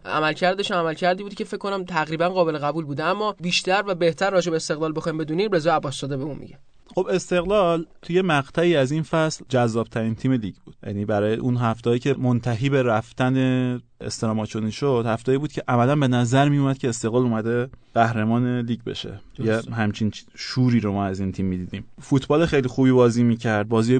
عملکردش عمل کردی بود که فکر کنم تقریبا قابل قبول بوده. اما بیشتر و بهتر راجع به استقلال بخوایم بدونیم رضا عباس به اون میگه. خب استقلال توی مقطعی از این فصل جذاب ترین تیم لیگ بود. یعنی برای اون هفتهایی که منتهی به رفتن استراماچونی شد هفتهایی بود که عملا به نظر می اومد که استقلال اومده قهرمان لیگ بشه. یا همچین شوری رو ما از این تیم می‌دیدیم. فوتبال خیلی خوبی بازی می‌کرد بازی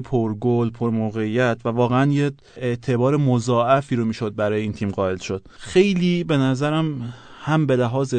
پر گل پر موقعیت و واقعا یه اعتبار مضاعفی رو می‌شد برای این تیم قائل شد. خیلی به نظرم هم به لحاظ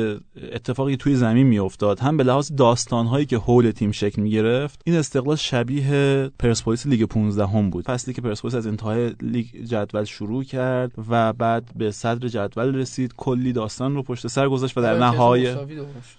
اتفاقی توی زمین میافتاد هم به لحاظ داستانهایی که حول تیم شکل می گرفت این استقلال شبیه پرسپولیس لیگ 15 هم بود. فصلی که پرسپولیس از انتهای لیگ جدول شروع کرد و بعد به صدر جدول رسید. کلی داستان رو پشت سر گذاشت و در نهایت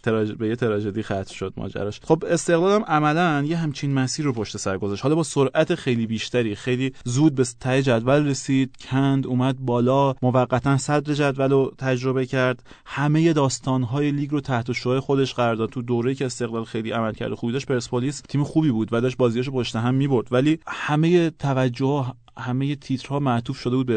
تراج... به یه تراژدی ختم شد ماجراش. خب استقلال هم عملا یه همچین مسیر رو پشت سر گذاشت. حالا با سرعت خیلی بیشتری خیلی زود به ته جدول رسید. کند اومد بالا موقتا صدر جدول رو تجربه کرد. همه داستانهای لیگ رو تحت شعاع خودش قرار داد. تو دوره که استقلال خیلی عمل کرده خوبی داشت پرسپولیس تیم خوبی بود و داشت بازیاشو پشت هم می‌برد. ولی همه توجه همه تیترها معطوف شده بود به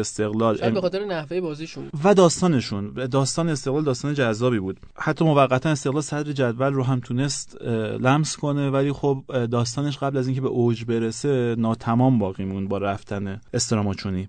استقلال. شاید به خاطر نحوه بازیشون. و داستانشون. داستان استقلال داستان جذابی بود. حتی موقتا استقلال صدر جدول رو هم تونست لمس کنه ولی خب داستانش قبل از اینکه به اوج برسه ناتمام باقی مون با رفتن استراماچونی.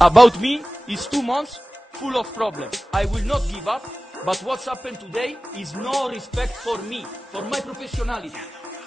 About me is two months full of problems. I will not give up But what's happened today is no respect for me, for my professionality.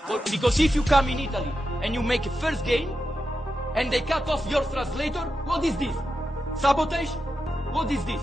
For, because if you come in Italy and you make a first game and they cut off your translator, what is this? Sabotage? What is this?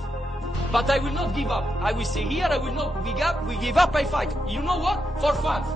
But I will not give up. I will stay here. I will not give up. We give up. I fight. You know what? For fans.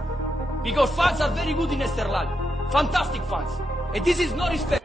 Because fans are very good in Esterlal. Fantastic fans. And this is no respect.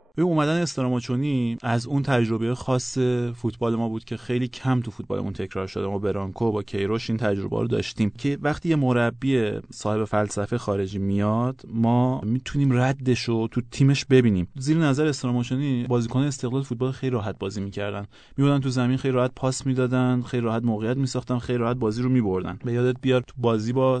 به اومدن استراماچونی از اون تجربه خاص فوتبال ما بود که خیلی کم تو فوتبالمون تکرار شده. ما برانکو با کیروش این تجربه رو داشتیم که وقتی یه مربی صاحب فلسفه خارجی میاد ما می‌تونیم ردش رو تو تیمش ببینیم. زیر نظر استراماچونی بازیکن استقلال فوتبال خیلی راحت بازی می‌کردن. میبودن تو زمین خیلی راحت پاس می‌دادن خیلی راحت موقعیت میساختن خیلی راحت بازی رو میبردن. به یادت بیار تو بازی با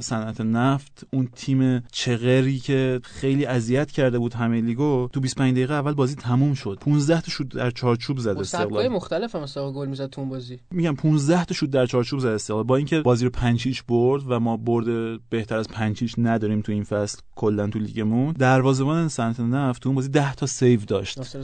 صنعت نفت اون تیم چغری که خیلی اذیت کرده بود همه لیگو تو 25 دقیقه اول بازی تموم شد. 15 تا شوت در چارچوب زد استقلال. مختلف هم مثلا گل می‌زد تو اون بازی. میگم 15 تا شوت در چارچوب زد استقلال. با اینکه بازی رو 5 هیچ برد و ما برد بهتر از 5 هیچ نداریم تو این فصل کلا تو لیگمون دروازه‌بان صنعت نفت تو اون بازی 10 تا save داشت.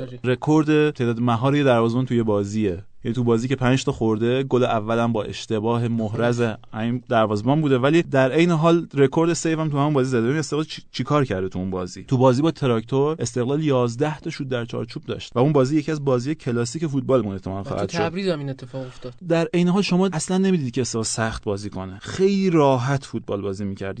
رکورد تعداد مهار دروازه‌بان توی بازیه. یعنی تو بازی که 5 تا خورده گل اولم با اشتباه محرز این دروازه‌بان بوده. ولی در عین حال رکورد save هم تو همون بازی زده. استقلال چیکار چی کرده تو اون بازی؟ تو بازی با تراکتور استقلال 11 تا شوت در چارچوب داشت. و اون بازی یکی از بازی کلاسیک فوتبالمون احتمال خواهد شد. تبریز هم این اتفاق افتاد. در عین حال شما اصلا نمی‌دید که استقلال سخت بازی کنه. خیلی راحت فوتبال بازی می‌کرد.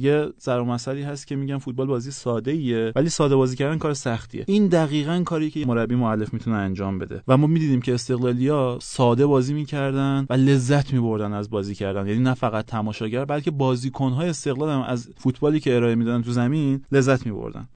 یه ضرب مسئله هست که میگن فوتبال بازی ساده ایه ولی ساده بازی کردن کار سختیه. این دقیقاً کاری که مربی مؤلف می‌تونه انجام بده. و ما می‌دیدیم که استقلالیا ساده بازی می‌کردن و لذت میبردن از بازی کردن. یعنی نه فقط تماشاگر بلکه بازیکنهای استقلال هم از فوتبالی که ارائه می‌دادن تو زمین لذت میبردن.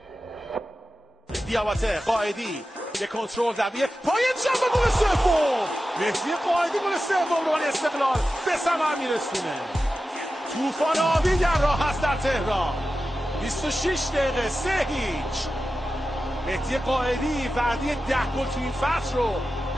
دیاباته قائدی یه کنترل زمینه پای جنب گل سوم. مهدی قائدی گل سوم رو استقلال به ثمر میرسونه. طوفان آبی در راه هست در تهران. 26 دقیقه سه هیچ. مهدی قائدی وعده ده گل تو این فصل رو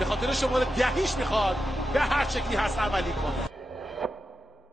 به خاطر شماره دهیش می‌خواد. به هر شکلی هست عملی کنه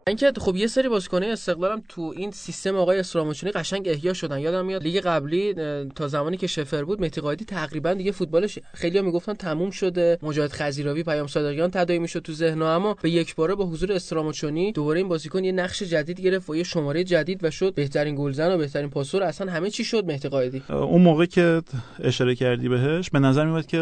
اینکه خب یه سری بازیکنه استقلالم تو این سیستم آقای اسراموچونی قشنگ احیا شدن. یادم میاد لیگ قبلی تا زمانی که شفر بود مهدی تقریبا دیگه فوتبالش خیلی می‌گفتن تموم شده. مجاهد خزیراوی پیام صادقیان تداعی می‌شد تو ذهن اما به یک باره با حضور استراموچونی دوباره این بازیکن یه نقش جدید گرفت و یه شماره جدید و شد بهترین گلزن و بهترین پاسور. اصلا همه چی شد مهدی اون موقع که اشاره کردی بهش به نظر میاد که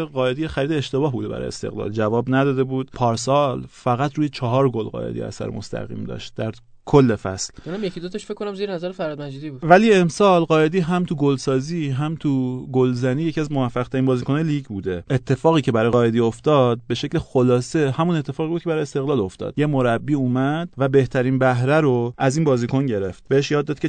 قائدی خرید اشتباه بوده برای استقلال. جواب نداده بود. پارسال فقط روی چهار گل قائدی اثر مستقیم داشت. در کل فصل. منم یکی دو تاش فکر کنم زیر نظر فراد مجیدی بود. ولی امسال قائدی هم تو گلسازی هم تو گلزنی یکی از موفق ترین بازیکنان لیگ بوده. اتفاقی که برای قائدی افتاد به شکل خلاصه همون اتفاقی بود که برای استقلال افتاد. یه مربی اومد و بهترین بهره رو از این بازیکن گرفت. بهش یاد داد که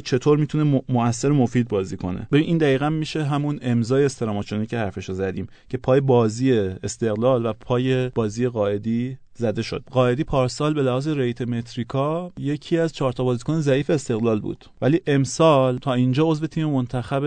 چطور می‌تونه موثر مفید بازی کنه ببین این دقیقا میشه همون امضای استراماچونی که حرفشو زدیم که پای بازی استقلال و پای بازی قائدی زده شد. قائدی پارسال به لحاظ ریت متریکا یکی از چهار تا بازیکن ضعیف استقلال بود. ولی امسال تا اینجا عضو تیم منتخب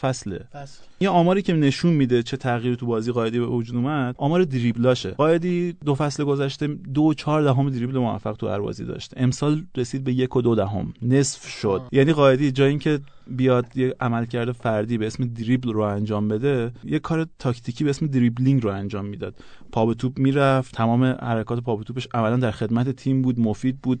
فصله. فصل. یه آماری که نشون میده چه تغییری تو بازی قائدی به وجود اومد آمار دریبلاشه. قائدی دو فصل گذشته دو چهار دهم دریبل موفق تو هر بازی داشت. امسال رسید به یک و دو دهم. نصف شد. آه. یعنی قائدی جای اینکه بیاد یه عملکرد فردی به اسم دریبل رو انجام بده یه کار تاکتیکی به اسم دریبلینگ رو انجام می‌داد. پا به توپ می‌رفت. تمام حرکات پا به توپش اولا در خدمت تیم بود مفید بود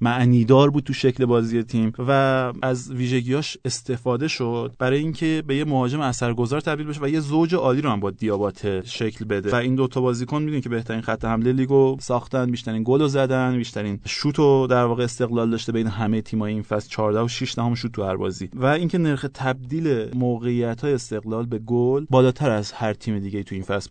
معنیدار بود تو شکل بازی تیم و از ویژگیاش استفاده شد. برای اینکه به یه مهاجم اثرگذار تبدیل بشه و یه زوج عالی رو هم با دیابات شکل بده. و این دو تا بازیکن می‌دونین که بهترین خط حمله لیگو ساختن بیشترین گل زدن بیشترین شوت رو در واقع استقلال داشته بین همه تیم‌های این فصل. 14 و 6 دهم شوت تو هر بازی. و اینکه نرخ تبدیل موقعیت های استقلال به گل بالاتر از هر تیم دیگه تو این فصل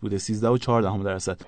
بوده. 13 و 4 دهم درصد.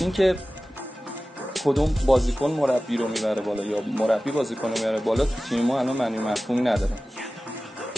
اینکه کدوم بازیکن مربی رو می‌بره بالا یا مربی بازیکن رو می‌بره بالا تو تیم ما الان معنی مفهومی نداره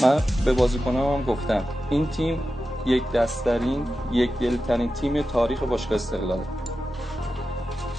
من به بازیکنام هم گفتم این تیم یک دستترین یک دلترین تیم تاریخ باشگاه استقلاله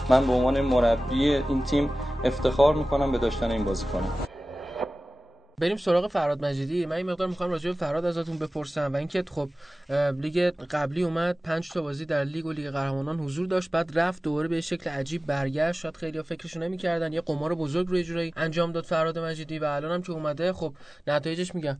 من به عنوان مربی این تیم افتخار می‌کنم به داشتن این بازیکن. بریم سراغ فراد مجیدی. من این مقدار می‌خوام راجع به فراد ازتون بپرسم و اینکه خب لیگ قبلی اومد پنج تا بازی در لیگ و لیگ قهرمانان حضور داشت بعد رفت دوباره به شکل عجیب برگشت. شاید خیلی فکرشو نمی‌کردن یه قمار بزرگ روی جوری انجام داد فراد مجیدی و الان هم که اومده خب نتایجش میگم.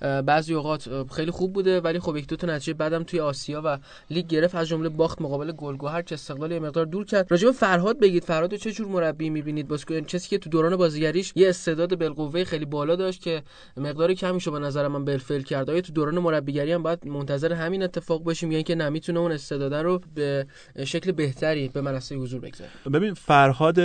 بعضی اوقات خیلی خوب بوده ولی خب یک دو تا نتیجه بعدم توی آسیا و لیگ گرفت. از جمله باخت مقابل گلگهر که استقلال یه مقدار دور کرد. راجع به فرهاد بگید. فرهاد چه جور مربی می‌بینید؟ بازیکن کسی که تو دوران بازیگریش یه استعداد بالقوه خیلی بالا داشت که مقدار کمی شو به نظر من بالفعل کرد. آیا تو دوران مربیگری هم باید منتظر همین اتفاق باشیم یا اینکه نمی‌تونه اون استعداد رو به شکل بهتری به منصه حضور بگذاره؟ ببین فرهاد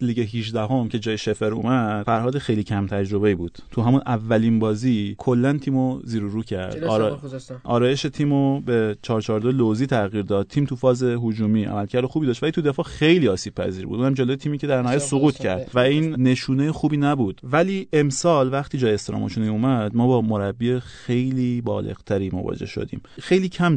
لیگ 18 هم که جای شفر اومد فرهاد خیلی کم تجربه بود. تو همون اولین بازی کلا تیمو زیر رو کرد. آره آرایش تیمو به 442 لوزی تغییر داد. تیم تو فاز هجومی عملکرد خوبی داشت. ولی تو دفاع خیلی آسیب پذیر بود. اونم جلوی تیمی که در نهایت سقوط کرد. و این نشونه خوبی نبود. ولی امسال وقتی جای استراموچونی اومد ما با مربی خیلی بالغتری مواجه شدیم. خیلی کم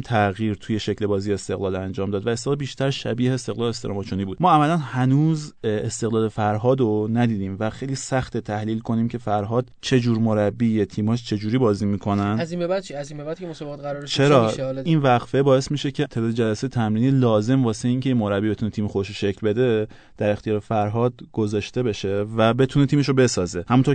تغییر توی شکل بازی استقلال انجام داد و استقلال بیشتر شبیه استقلال استراموچونی بود. ما عملا هنوز استقلال فرهاد رو ندیدیم و خیلی سخت تحلیل کنیم که فرهاد چه جور مربی تیماش چه جوری بازی می‌کنن؟ از این به بعد چی؟ از این به بعد که مسابقات قرار چرا؟ این وقفه باعث میشه که تعداد جلسه تمرینی لازم واسه اینکه مربی بتونه تیم خوش شکل بده در اختیار فرهاد گذاشته بشه و بتونه تیمش رو بسازه. همونطور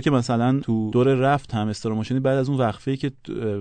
که مثلا تو دور رفت هم استراموشنی بعد از اون وقفه که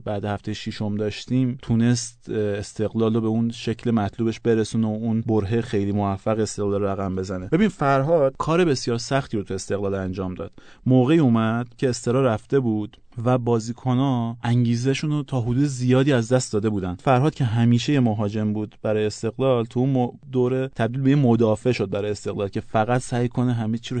بعد هفته ششم داشتیم تونست استقلال رو به اون شکل مطلوبش برسونه و اون برهه خیلی موفق استقلال رقم بزنه. ببین فرهاد کار بسیار سختی رو تو استقلال انجام داد. موقعی اومد که استرا رفته بود و بازیکنها انگیزشون رو تا حدود زیادی از دست داده بودن. فرهاد که همیشه مهاجم بود برای استقلال تو اون دوره تبدیل به مدافع شد برای استقلال که فقط سعی کنه همه چی رو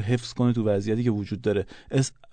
حفظ کنه تو وضعیتی که وجود داره.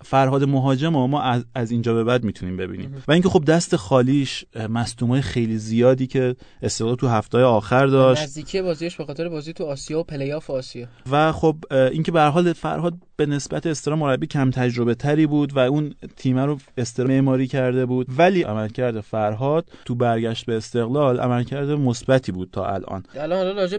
فرهاد مهاجم ما از, از اینجا به بعد می‌تونیم ببینیم. و اینکه خب دست خالیش مصدومای خیلی زیادی که استقلال تو هفته آخر داشت. نزدیکی بازیش به خاطر بازی تو آسیا و پلی آسیا. و خب اینکه به هر حال فرهاد به نسبت استرا مربی کم تجربه تری بود و اون تیم رو استر معماری کرده بود ولی عملکرد فرهاد تو برگشت به استقلال عملکرد مثبتی بود تا الان. الان حالا راجع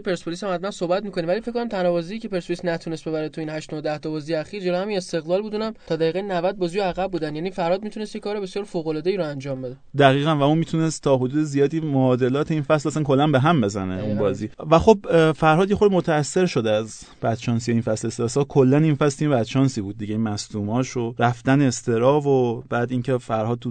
پرسپولیس هم حتما صحبت می‌کنیم ولی فکر کنم تنوازی که پرسپولیس نتونست ببره تو این 8 9 10 تا بازی اخیر جلو همین استقلال بودونم تا دقیقه 90 بازی عقب بودن. یعنی فرهاد می‌تونست یه کار بسیار فوق العاده ای رو انجام بده. دقیقاً و اون می‌تونست تا حدود زیادی معادلات این فصل اصلا کلا به هم بزنه اون بازی. و خب فرهاد یه خورده متاثر شده از بدشانسی این فصل استرسا کلا این فصل تیم بدشانسی بود دیگه مصدوماش و رفتن استرا و بعد اینکه فرهاد تو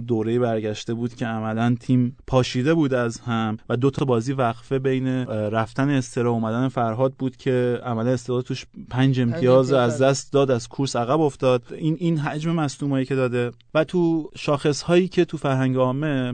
دوره برگشته بود که عملا تیم پاشیده بود از هم و دو تا بازی وقفه بین رفتن استرا اومدن فرهاد بود که عملا استرا توش پنج امتیاز از دست داد از کورس عقب افتاد. این این حجم مصدومایی که داده و تو شاخص هایی که تو فرهنگ عامه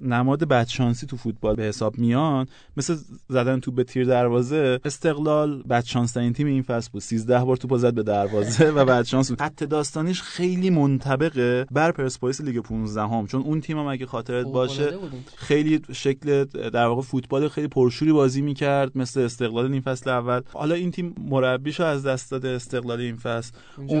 نماد بدشانسی تو فوتبال به حساب میان مثل زدن تو به تیر دروازه استقلال بدشانس ترین تیم این فصل بود. 13 بار توپ زد به دروازه و بدشانس بود. خط داستانیش خیلی منطبقه. بر پرسپولیس لیگ 15 هم چون اون تیم هم اگه خاطرت باشه خیلی شکل در واقع فوتبال خیلی پرشوری بازی می‌کرد مثل استقلال این فصل اول. حالا این تیم مربیشو از دست داده استقلال این فصل. اون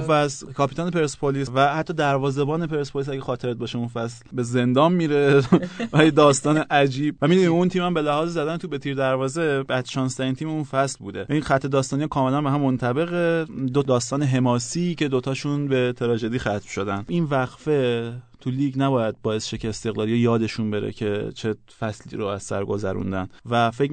فصل کاپیتان پرسپولیس و حتی دروازه‌بان پرسپولیس اگه خاطرت باشه اون فصل به زندان میره و داستان عجیب. و می‌دونی اون تیم هم به لحاظ زدن تو به تیر دروازه بد شانس تیم اون فصل بوده. این خط داستانی کاملا به هم منطبق دو داستان حماسی که دوتاشون به تراژدی ختم شدن. این وقفه Uh. تو لیگ نباید باعث که استقلالی یادشون بره که چه فصلی رو از سر گذروندن. و فکر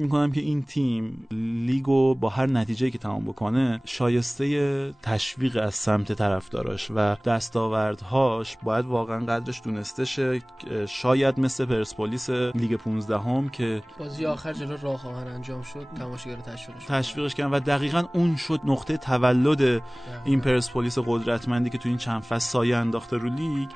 می‌کنم که این تیم لیگو با هر نتیجه که تمام بکنه شایسته تشویق از سمت طرفداراش و دستاوردهاش باید واقعا قدرش دونسته شه. شاید مثل پرسپولیس لیگ 15 هم که بازی آخر جلو راه انجام شد تماشاگر تشویقش تشویقش کردن و دقیقا اون شد نقطه تولد این پرسپولیس قدرتمندی که تو این چند فصل سایه انداخته رو لیگ.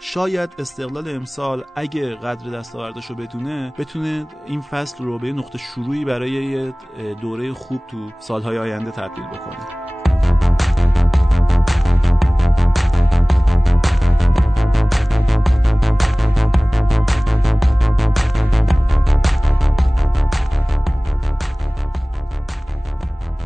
شاید استقلال امسال اگه قدر دستاوردش رو بدونه بتونه این فصل رو به نقطه شروعی برای دوره خوب تو سالهای آینده تبدیل بکنه.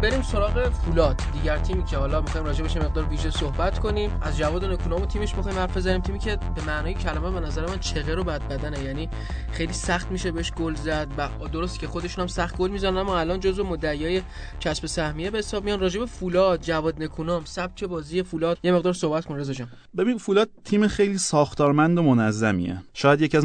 بریم سراغ فولاد. دیگر تیمی که حالا می‌خوایم راجع بهش مقدار ویژه صحبت کنیم. از جواد نکونام و تیمش می‌خوایم حرف بزنیم. تیمی که به معنای کلمه به نظر من چغه رو بد بدنه. یعنی خیلی سخت میشه بهش گل زد و درست که خودشون هم سخت گل می‌زنن اما الان جزو مدعیای کسب سهمیه به حساب میان. راجع به فولاد جواد نکونام سبک بازی فولاد. یه مقدار صحبت کن رضا جان. ببین فولاد تیم خیلی ساختارمند و منظمیه. شاید یکی از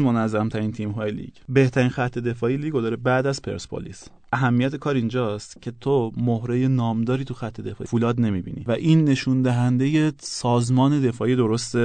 منظمترین تیم های لیگ. بهترین خط دفاعی لیگ داره بعد از پرسپولیس. اهمیت کار اینجاست که تو مهره نامداری تو خط دفاعی فولاد نمی‌بینی. و این نشون دهنده سازمان دفاعی درست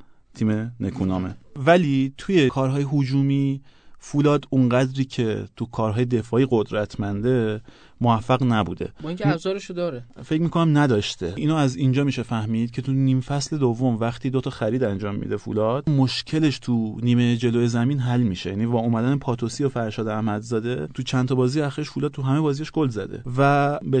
تیم نکونامه. ولی توی کارهای هجومی فولاد اونقدری که تو کارهای دفاعی قدرتمنده موفق نبوده. با اینکه ابزارشو داره. فکر می‌کنم نداشته. اینو از اینجا میشه فهمید که تو نیم فصل دوم وقتی دوتا خرید انجام میده فولاد مشکلش تو نیمه جلوی زمین حل میشه. یعنی با اومدن پاتوسی و فرشاد احمدزاده تو چند تا بازی اخرش فولاد تو همه بازیش گل زده و به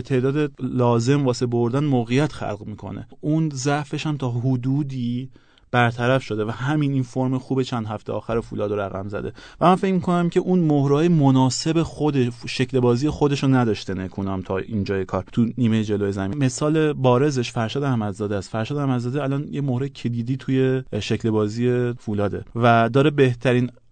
تعداد لازم واسه بردن موقعیت خلق می‌کنه. اون ضعفش هم تا حدودی برطرف شده و همین این فرم خوب چند هفته آخر فولاد رو رقم زده. و من فکر می‌کنم که اون مهرای مناسب خود شکل بازی خودش رو نداشته نکنم تا اینجای کار. تو نیمه جلوی زمین. مثال بارزش فرشاد احمدزاده است. فرشاد احمدزاده الان یه مهره کلیدی توی شکل بازی فولاده و داره بهترین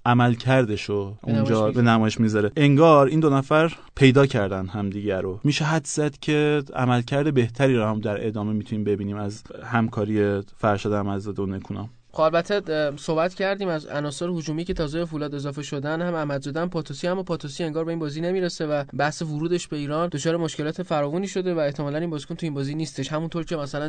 عمل کردشو اونجا به نمایش می‌ذاره. انگار این دو نفر پیدا کردن همدیگه رو. میشه حد زد که عملکرد بهتری رو هم در ادامه می‌تونیم ببینیم از همکاری فرشاد احمدزاده و نکونام. خب البته صحبت کردیم از عناصر هجومی که تازه فولاد اضافه شدن هم احمدزاده هم پاتوسی هم پاتوسی انگار به این بازی نمی‌رسه و بحث ورودش به ایران دچار مشکلات فراوانی شده و احتمالاً این بازیکن تو این بازی نیستش. همونطور که مثلا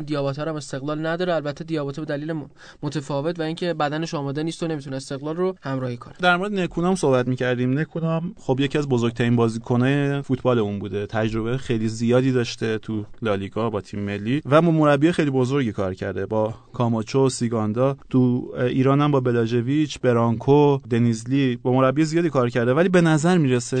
دیاباتا هم استقلال نداره البته دیاباتا به دلیل متفاوت و اینکه بدنش آماده نیست و نمی‌تونه استقلال رو همراهی کنه. در مورد نکونام صحبت می‌کردیم. نکونام خب یکی از بزرگترین بازیکن‌های فوتبال اون بوده. تجربه خیلی زیادی داشته تو لالیگا با تیم ملی و مربی خیلی بزرگی کار کرده. با کاماچو سیگاندا تو ایران هم با بلاژویچ برانکو دنیزلی با مربی زیادی کار کرده. ولی به نظر می‌رسه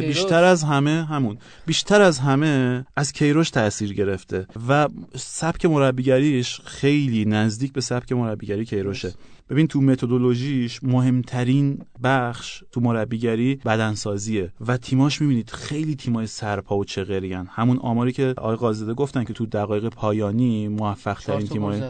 بیشتر از همه همون. بیشتر از همه از کیروش تاثیر گرفته و سبک مربیگریش خیلی نزدیک به سبک مربیگری کیروشه. ببین تو متدولوژیش مهمترین بخش تو مربیگری بدنسازیه و تیماش می‌بینید خیلی تیمای سرپا و چغریان. همون آماری که آقای قاضده گفتن که تو دقایق پایانی موفق ترین تیمای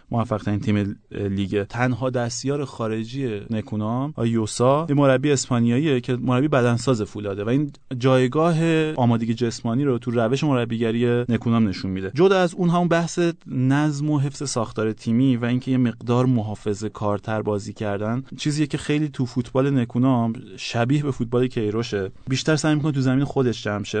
موفق ترین تیم لیگ. تنها دستیار خارجی نکونام یوسا یه مربی اسپانیاییه که مربی بدنساز فولاده و این جایگاه آمادگی جسمانی رو تو روش مربیگری نکونام نشون میده. جدا از اون هم بحث نظم و حفظ ساختار تیمی و اینکه یه مقدار محافظه کارتر بازی کردن چیزیه که خیلی تو فوتبال نکونام شبیه به فوتبال کیروشه. بیشتر سعی می‌کنه تو زمین خودش جمع شه.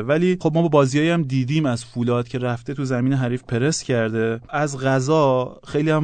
ولی خب ما با بازیایی هم دیدیم از فولاد که رفته تو زمین حریف پرس کرده. از غذا خیلی هم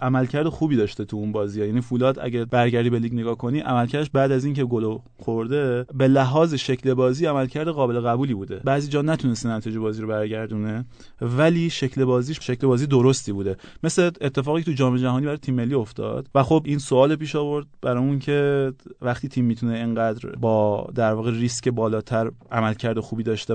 عملکرد خوبی داشته تو اون بازی یعنی فولاد اگه برگردی به لیگ نگاه کنی عملکردش بعد از اینکه گل خورده به لحاظ شکل بازی عملکرد قابل قبولی بوده. بعضی جا نتونسته نتیجه بازی رو برگردونه ولی شکل بازی شکل بازی درستی بوده. مثل اتفاقی تو جام جهانی برای تیم ملی افتاد و خب این سوال پیش آورد برامون که وقتی تیم می‌تونه انقدر با در واقع ریسک بالاتر عملکرد خوبی داشته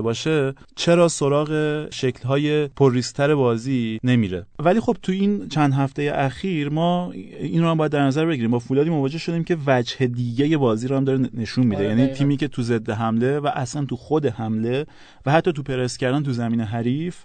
باشه چرا سراغ شکل‌های پرریسکتر بازی نمیره؟ ولی خب تو این چند هفته اخیر ما این رو هم باید در نظر بگیریم با فولادی مواجه شدیم که وجه دیگه بازی رو هم داره نشون میده آره، یعنی دقیقاً. تیمی که تو ضد حمله و اصلا تو خود حمله و حتی تو پرس کردن تو زمین حریف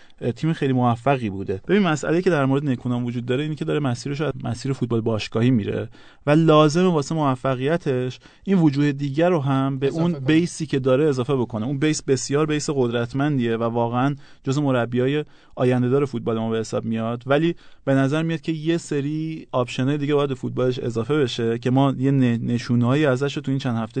تیم خیلی موفقی بوده. ببین مسئله که در مورد نکونام وجود داره اینه که داره مسیرش از مسیر فوتبال باشگاهی میره و لازمه واسه موفقیتش این وجوه دیگر رو هم به اون کنه. بیسی که داره اضافه بکنه. اون بیس بسیار بیس قدرتمندیه و واقعا جز مربیای آینده دار فوتبال ما به حساب میاد. ولی به نظر میاد که یه سری آپشنای دیگه باید به فوتبالش اضافه بشه که ما یه نشونهایی ازش رو تو این چند هفته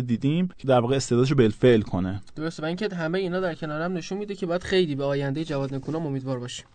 دیدیم که در واقع استعدادش رو بالفعل کنه. درسته. و اینکه همه اینا در کنار هم نشون میده که باید خیلی به آینده جواد نکونام امیدوار باشیم.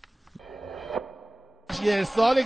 یه سال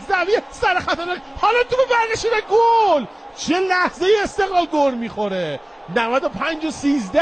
سر خطرناک حالا تو برنشین گل. چه لحظه استقلال گل می‌خوره. 95 و 13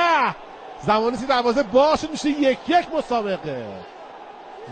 زمانی که دروازه باشه میشه یک یک مسابقه.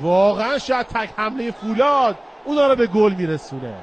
واقعا شاید تک حمله فولاد اونا رو به گل میرسونه.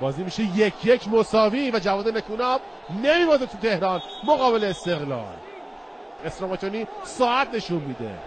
بازی میشه یک یک مساوی و جواد نکوناب نمیبازه تو تهران مقابل استقلال. اسراماتونی ساعت نشون میده.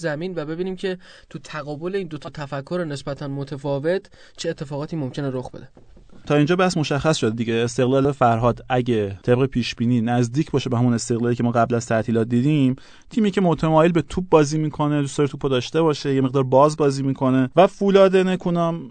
زمین و ببینیم که تو تقابل این دو تا تفکر نسبتا متفاوت چه اتفاقاتی ممکنه رخ بده. تا اینجا بس مشخص شد دیگه. استقلال فرهاد اگه طبق پیش بینی نزدیک باشه به همون استقلالی که ما قبل از تعطیلات دیدیم تیمی که متمایل به توپ بازی می‌کنه دوست داره توپو داشته باشه یه مقدار باز بازی می‌کنه و فولاد نکونام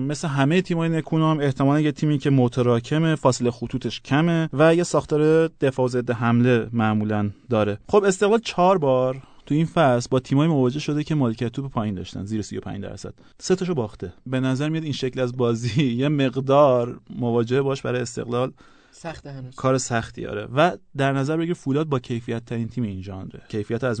مثل همه تیمای نکونام احتمالا یه تیمی که متراکمه فاصله خطوطش کمه و یه ساختار دفاع ضد حمله معمولا داره. خب استقلال چهار بار تو این فصل با تیمای مواجه شده که مالکیت توپ پایین داشتن زیر 35 درصد. سه تاشو باخته. به نظر میاد این شکل از بازی یه مقدار مواجهه باش برای استقلال سخت هنوز. کار سختی آره. و در نظر بگیر فولاد با کیفیت ترین تیم این ژانره. کیفیت از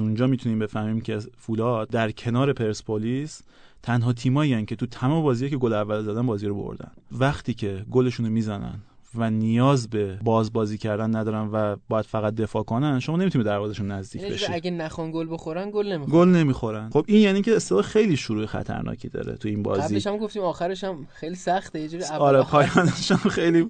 اونجا می‌تونیم بفهمیم که فولاد در کنار پرسپولیس تنها تیمایی که تو تمام بازیه که گل اول زدن بازی رو بردن. وقتی که گلشون رو می‌زنن و نیاز به باز بازی کردن ندارن و باید فقط دفاع کنن شما نمی‌تونید دروازهشون نزدیک یعنی بشید. اگه نخوان گل بخورن گل نمی‌خورن. گل نمی‌خورن. خب این یعنی که استقلال خیلی شروع خطرناکی داره تو این بازی. قبلش هم گفتیم آخرش هم خیلی سخته یه جوری آره. پایانش هم خیلی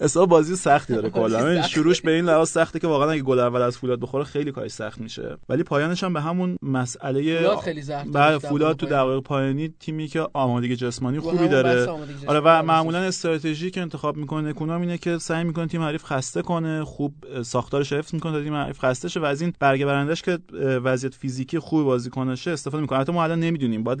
استقلال بازی سختی داره کلا. یعنی. شروعش به این لحاظ سخته که واقعا اگه گل اول از فولاد بخوره خیلی کارش سخت میشه. ولی پایانش هم به همون مسئله فولاد خیلی زخم بله فولاد تو دقایق پایانی تیمی که آمادگی جسمانی رو خوبی داره. آره و. معمولا استراتژی که انتخاب می‌کنه نکونام اینه که سعی می‌کنه تیم حریف خسته کنه خوب ساختارش حفظ می‌کنه تا تیم حریف خسته شه و از این برگه برندش که وضعیت فیزیکی خوب بازیکنشه استفاده می‌کنه. البته ما الان نمی‌دونیم. باید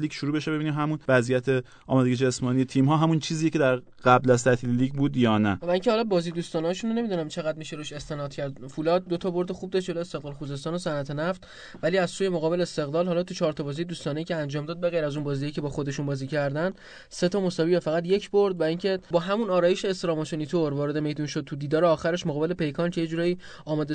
لیگ شروع بشه ببینیم همون وضعیت آمادگی جسمانی تیم ها همون چیزیه که در قبل از تعطیل لیگ بود یا نه. و اینکه حالا بازی دوستانهاشون رو نمی‌دونم چقدر میشه روش استناد کرد. فولاد دو تا برد خوب داشت جلوی استقلال خوزستان و صنعت نفت. ولی از سوی مقابل استقلال حالا تو چهار تا بازی دوستانه که انجام داد به غیر از اون بازی که با خودشون بازی کردن سه تا مساوی فقط یک برد و اینکه با همون آرایش استراماشونی تور وارد میدون شد تو دیدار آخرش مقابل پیکان که یه جورایی آماده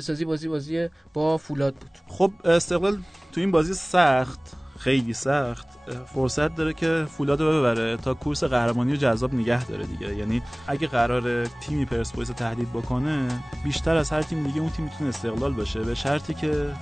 سازی بازی بازی با فولاد بود. خب استقلال تو این بازی سخت خیلی سخت. فرصت داره که فولاد رو ببره تا کورس قهرمانی رو جذاب نگه داره دیگه. یعنی اگه قرار تیمی پرسپولیس تهدید بکنه بیشتر از هر تیم دیگه اون تیم می‌تونه استقلال باشه. به شرطی که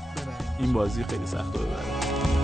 این بازی خیلی سخت رو ببره.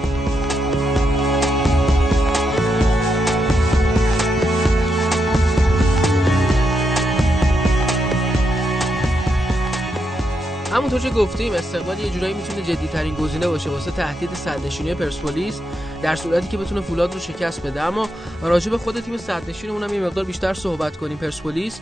همونطور که گفتیم استقلال یه جورایی می‌تونه جدی ترین گزینه باشه واسه تهدید صدرنشینی پرسپولیس در صورتی که بتونه فولاد رو شکست بده. اما راجع به خود تیم صدرنشینمون هم یه مقدار بیشتر صحبت کنیم. پرسپولیس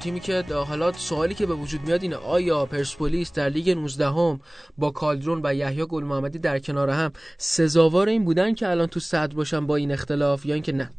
تیمی که حالا سوالی که به وجود میاد اینه آیا پرسپولیس در لیگ 19 هم با کالدرون و یحیی گل محمدی در کنار هم سزاوار این بودن که الان تو صدر باشن با این اختلاف یا اینکه نه؟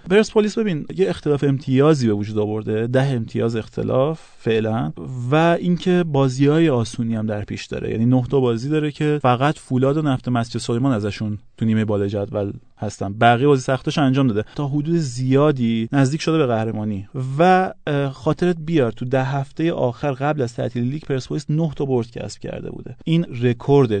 پرسپولیس ببین یه اختلاف امتیازی به وجود آورده ده امتیاز اختلاف فعلا و اینکه بازی های آسونی هم در پیش داره. یعنی نه تا بازی داره که فقط فولاد و نفت مسجد سلیمان ازشون تو نیمه بالا جدول هستن. بقیه بازی سختش انجام داده. تا حدود زیادی نزدیک شده به قهرمانی. و خاطرت بیار تو ده هفته آخر قبل از تعطیل لیگ پرسپولیس 9 تا برد کسب کرده بوده. این رکورد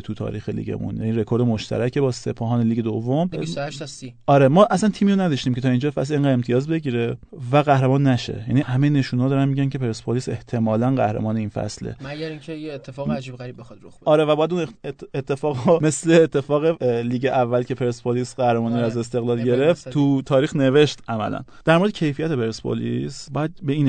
تو تاریخ لیگمون یعنی رکورد مشترک با سپاهان لیگ دوم. 28 تا 30 آره ما اصلا تیمی رو نداشتیم که تا اینجا فصل اینقدر امتیاز بگیره و قهرمان نشه. یعنی همه نشونا دارن میگن که پرسپولیس احتمالا قهرمان این فصله. مگر اینکه یه اتفاق عجیب غریب بخواد رخ بده. آره و بعد اون ات- اتفاق مثل اتفاق لیگ اول که پرسپولیس قهرمانی آره. از استقلال گرفت. تو تاریخ نوشت عملا. در مورد کیفیت پرسپولیس باید به این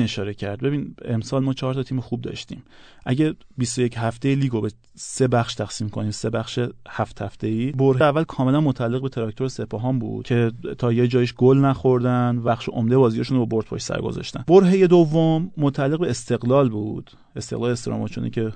اشاره کرد. ببین امسال ما چهار تا تیم خوب داشتیم. اگه 21 هفته لیگو به سه بخش تقسیم کنیم سه بخش هفت هفته ای بره اول کاملا متعلق به تراکتور سپاهان بود که تا یه جایش گل نخوردن بخش عمده بازیشون رو با برد پشت سر گذاشتن. برهه دوم متعلق به استقلال بود. استقلال استراماچونی که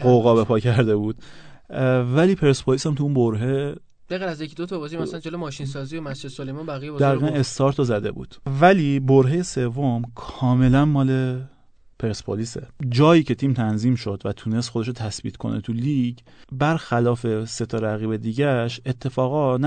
قوقا به پا کرده بود. ولی پرسپولیس هم تو اون برهه به غیر از یکی دو تا بازی مثلا جلو ماشین سازی و مسجد سلیمان بقیه بازی رو دقیقا. استارت رو زده بود. ولی برهه سوم کاملا مال پرسپولیسه جایی که تیم تنظیم شد و تونست خودش رو تثبیت کنه تو لیگ برخلاف سه تا رقیب دیگهش اتفاقا.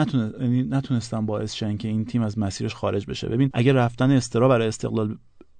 یعنی نتونستن باعث شن که این تیم از مسیرش خارج بشه ببین اگه رفتن استرا برای استقلال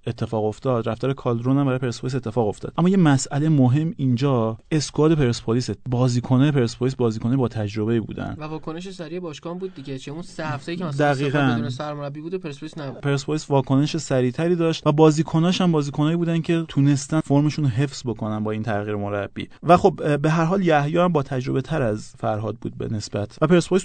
اتفاق افتاد. رفتار کالدرون هم برای پرسپولیس اتفاق افتاد. اما یه مسئله مهم اینجا اسکواد پرسپولیس بازیکنه پرسپولیس بازیکنه با تجربه بودن. و واکنش سریع باشگاه بود دیگه چه اون سه هفته‌ای که مثلا دقیقاً. بدون سرمربی بود پرسپولیس نبود. پرسپولیس واکنش سریعتری داشت و بازیکناش هم بازیکنایی بودن که تونستن فرمشون رو حفظ بکنن با این تغییر مربی. و خب به هر حال یحیی هم با تجربه تر از فرهاد بود به نسبت. و پرسپولیس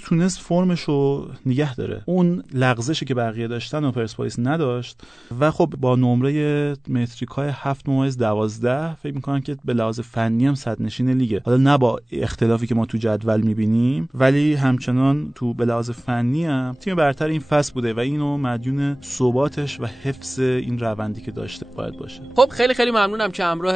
تونست فرمش رو نگه داره. اون لغزشی که بقیه داشتن و پرسپولیس نداشت. و خب با نمره متریکای 7 ممیز 12 فکر می‌کنم که به لحاظ فنی هم صدرنشین لیگه. حالا نه با اختلافی که ما تو جدول می‌بینیم ولی همچنان تو به لحاظ فنی هم تیم برتر این فصل بوده و اینو مدیون ثباتش و حفظ این روندی که داشته باید باشه. خب خیلی خیلی ممنونم که همراه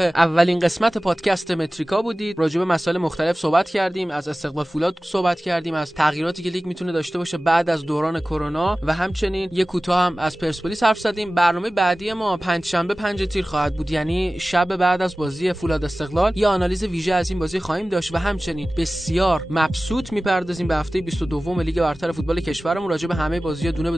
اولین قسمت پادکست متریکا بودید. راجع به مسائل مختلف صحبت کردیم از استقبال فولاد صحبت کردیم از تغییراتی که لیگ می‌تونه داشته باشه بعد از دوران کرونا و همچنین یه کوتاه هم از پرسپولیس حرف زدیم. برنامه بعدی ما پنج شنبه پنج تیر خواهد بود. یعنی شب بعد از بازی فولاد استقلال یه آنالیز ویژه از این بازی خواهیم داشت و همچنین بسیار مبسوط می‌پردازیم به هفته 22 لیگ برتر فوتبال کشورمون. راجع به همه بازی‌ها دونه به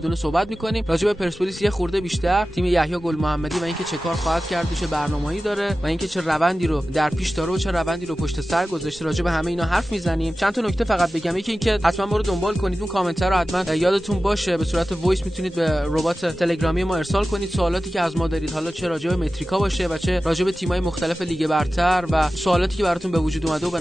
دونه صحبت می‌کنیم. راجع به پرسپولیس یه خورده بیشتر. تیم یحیی گل محمدی و اینکه چه کار خواهد کرد چه برنامه‌ای داره و اینکه چه روندی رو در پیش داره و چه روندی رو پشت سر گذاشته. راجع به همه اینا حرف می‌زنیم. چند تا نکته فقط بگم. یکی اینکه حتما ما رو دنبال کنید. اون کامنت رو حتما یادتون باشه. به صورت voice می‌تونید به ربات تلگرامی ما ارسال کنید. سوالاتی که از ما دارید. حالا چه راجع به متریکا باشه و چه راجع به تیم‌های مختلف لیگ برتر و سوالاتی که براتون به وجود اومده و به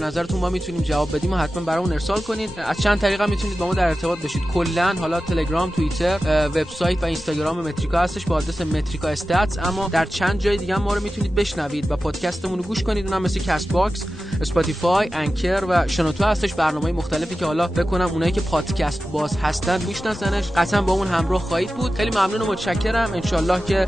نظرتون ما می‌تونیم جواب بدیم و حتما برامون ارسال کنید. از چند طریقا می‌تونید با ما در ارتباط باشید کلا حالا تلگرام توییتر وبسایت و اینستاگرام متریکا هستش با آدرس Metrica Stats. اما در چند جای دیگه ما رو می‌تونید بشنوید و پادکستمون رو گوش کنید. اونم مثل Castbox Spotify Anchor و شنوتو هستش. برنامه مختلفی که حالا فکر کنم اونایی که پادکست باز هستن میشناسنش. قطعا با اون همراه خواهید بود. خیلی ممنون و متشکرم. انشالله که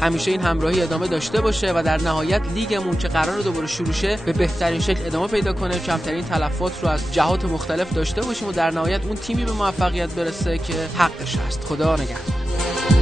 همیشه این همراهی ادامه داشته باشه و در نهایت لیگمون که قراره دوباره شروع شه به بهترین شکل ادامه پیدا کنه کمترین تلفات رو از جهات مختلف داشته باشیم و در نهایت اون تیمی به موفقیت برسه که حقش هست. خدا نگهدار.